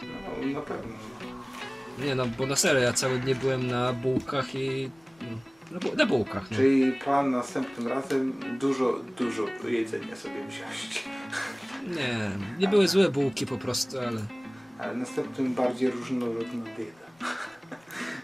No, na pewno. Nie no, bo na serio, ja całe dnie byłem na bułkach i... No, na, bu- na bułkach, no. Czyli plan następnym razem dużo, dużo jedzenia sobie wziąć. Nie, nie były złe bułki po prostu, ale... Ale następnym bardziej różnorodna dieta.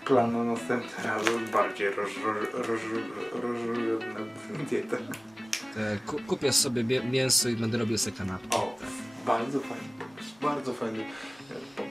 Plan na następny raz bardziej różnorodna dieta. Kupię sobie mię- mięso i będę robił sobie kanapkę. O, bardzo fajny pomysł. Bardzo fajny pomysł.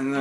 No,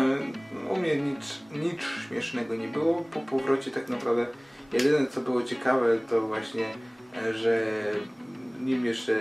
u mnie nic, nic śmiesznego nie było. Po powrocie tak naprawdę jedyne co było ciekawe to właśnie, e, że nim jeszcze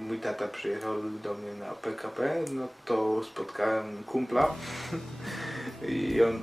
mój tata przyjechał do mnie na PKP, no to spotkałem kumpla i on,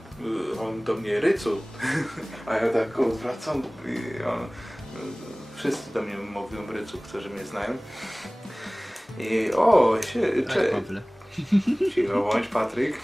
on do mnie rycu, a ja tak odwracam i on, wszyscy do mnie mówią rycu, którzy mnie znają. I o, się, cze. Cicho bądź Patryk.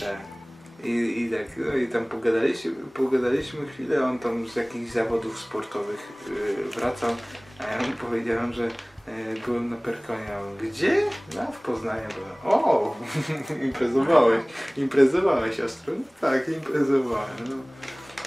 Tak. I, I tak, no i tam pogadaliśmy, pogadaliśmy chwilę, on tam z jakichś zawodów sportowych yy, wracał, a ja mu powiedziałem, że yy, byłem na Perkonie, gdzie? No w Poznaniu byłem. O, imprezowałeś, imprezowałeś ostro? No, tak, imprezowałem. No.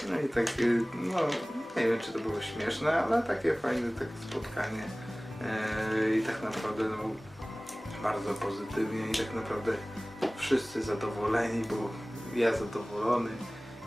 no i tak, yy, no nie wiem czy to było śmieszne, ale takie fajne takie spotkanie i tak naprawdę no, bardzo pozytywnie i tak naprawdę wszyscy zadowoleni, bo ja zadowolony.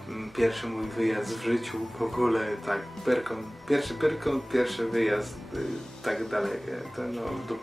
Mm, Pierwszy mój wyjazd w życiu w ogóle, tak, Perkon, pierwszy Perkon, pierwszy wyjazd y, tak daleko, to no, do,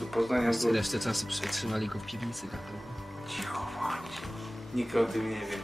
do Poznania było... Resztę czasu przetrzymali go w piwnicy. tak. Cicho bądź. Nikt o tym nie wie.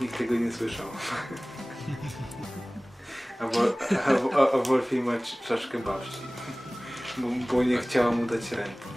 Nikt tego nie słyszał. A, Wol, a, a, Wolfie ma cz- czaszkę babci. Bo, bo nie chciała mu dać ręki.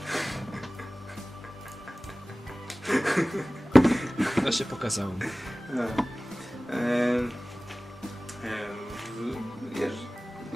To się pokazało. No. Em, em, w-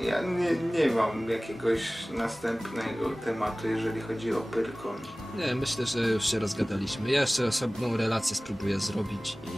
Ja nie, nie mam jakiegoś następnego tematu, jeżeli chodzi o Pyrkon. Nie, myślę, że już się rozgadaliśmy. Ja jeszcze osobną relację spróbuję zrobić i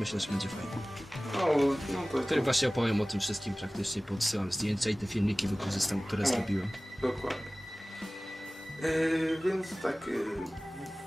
myślę, że będzie fajnie. No, no to, W którym właśnie opowiem o tym wszystkim praktycznie, podsyłam zdjęcia i te filmiki wykorzystam, które zrobiłem. Dokładnie. Yy, więc tak yy,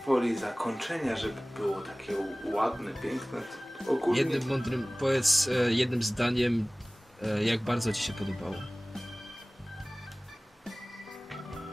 woli zakończenia, żeby było takie ładne, piękne, to ogólnie Jednym mądrym, powiedz e, jednym zdaniem, e, jak bardzo ci się podobało.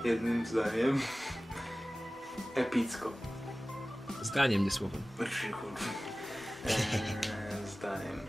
Jednym zdaniem epicko. Zdaniem, nie słowem. Eee, zdaniem.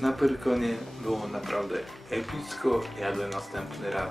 Na Pyrkonie było naprawdę epicko, jadę następny raz.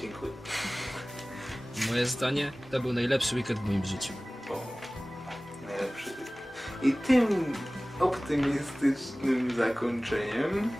Dziękuję. Moje zdanie, to był najlepszy weekend w moim życiu. O, najlepszy. I tym optymistycznym zakończeniem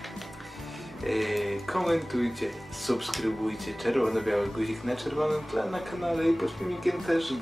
yy, komentujcie, subskrybujcie czerwono-biały guzik na czerwonym tle na kanale i pod filmikiem też.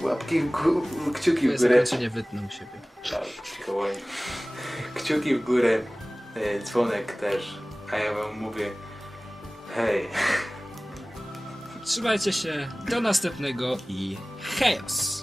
Łapki w górę, kciuki Twoje w górę. zakończenie wytnął siebie. Tak. Kciuki w górę, dzwonek też. A ja wam mówię, hej. Trzymajcie się, do następnego i hejos!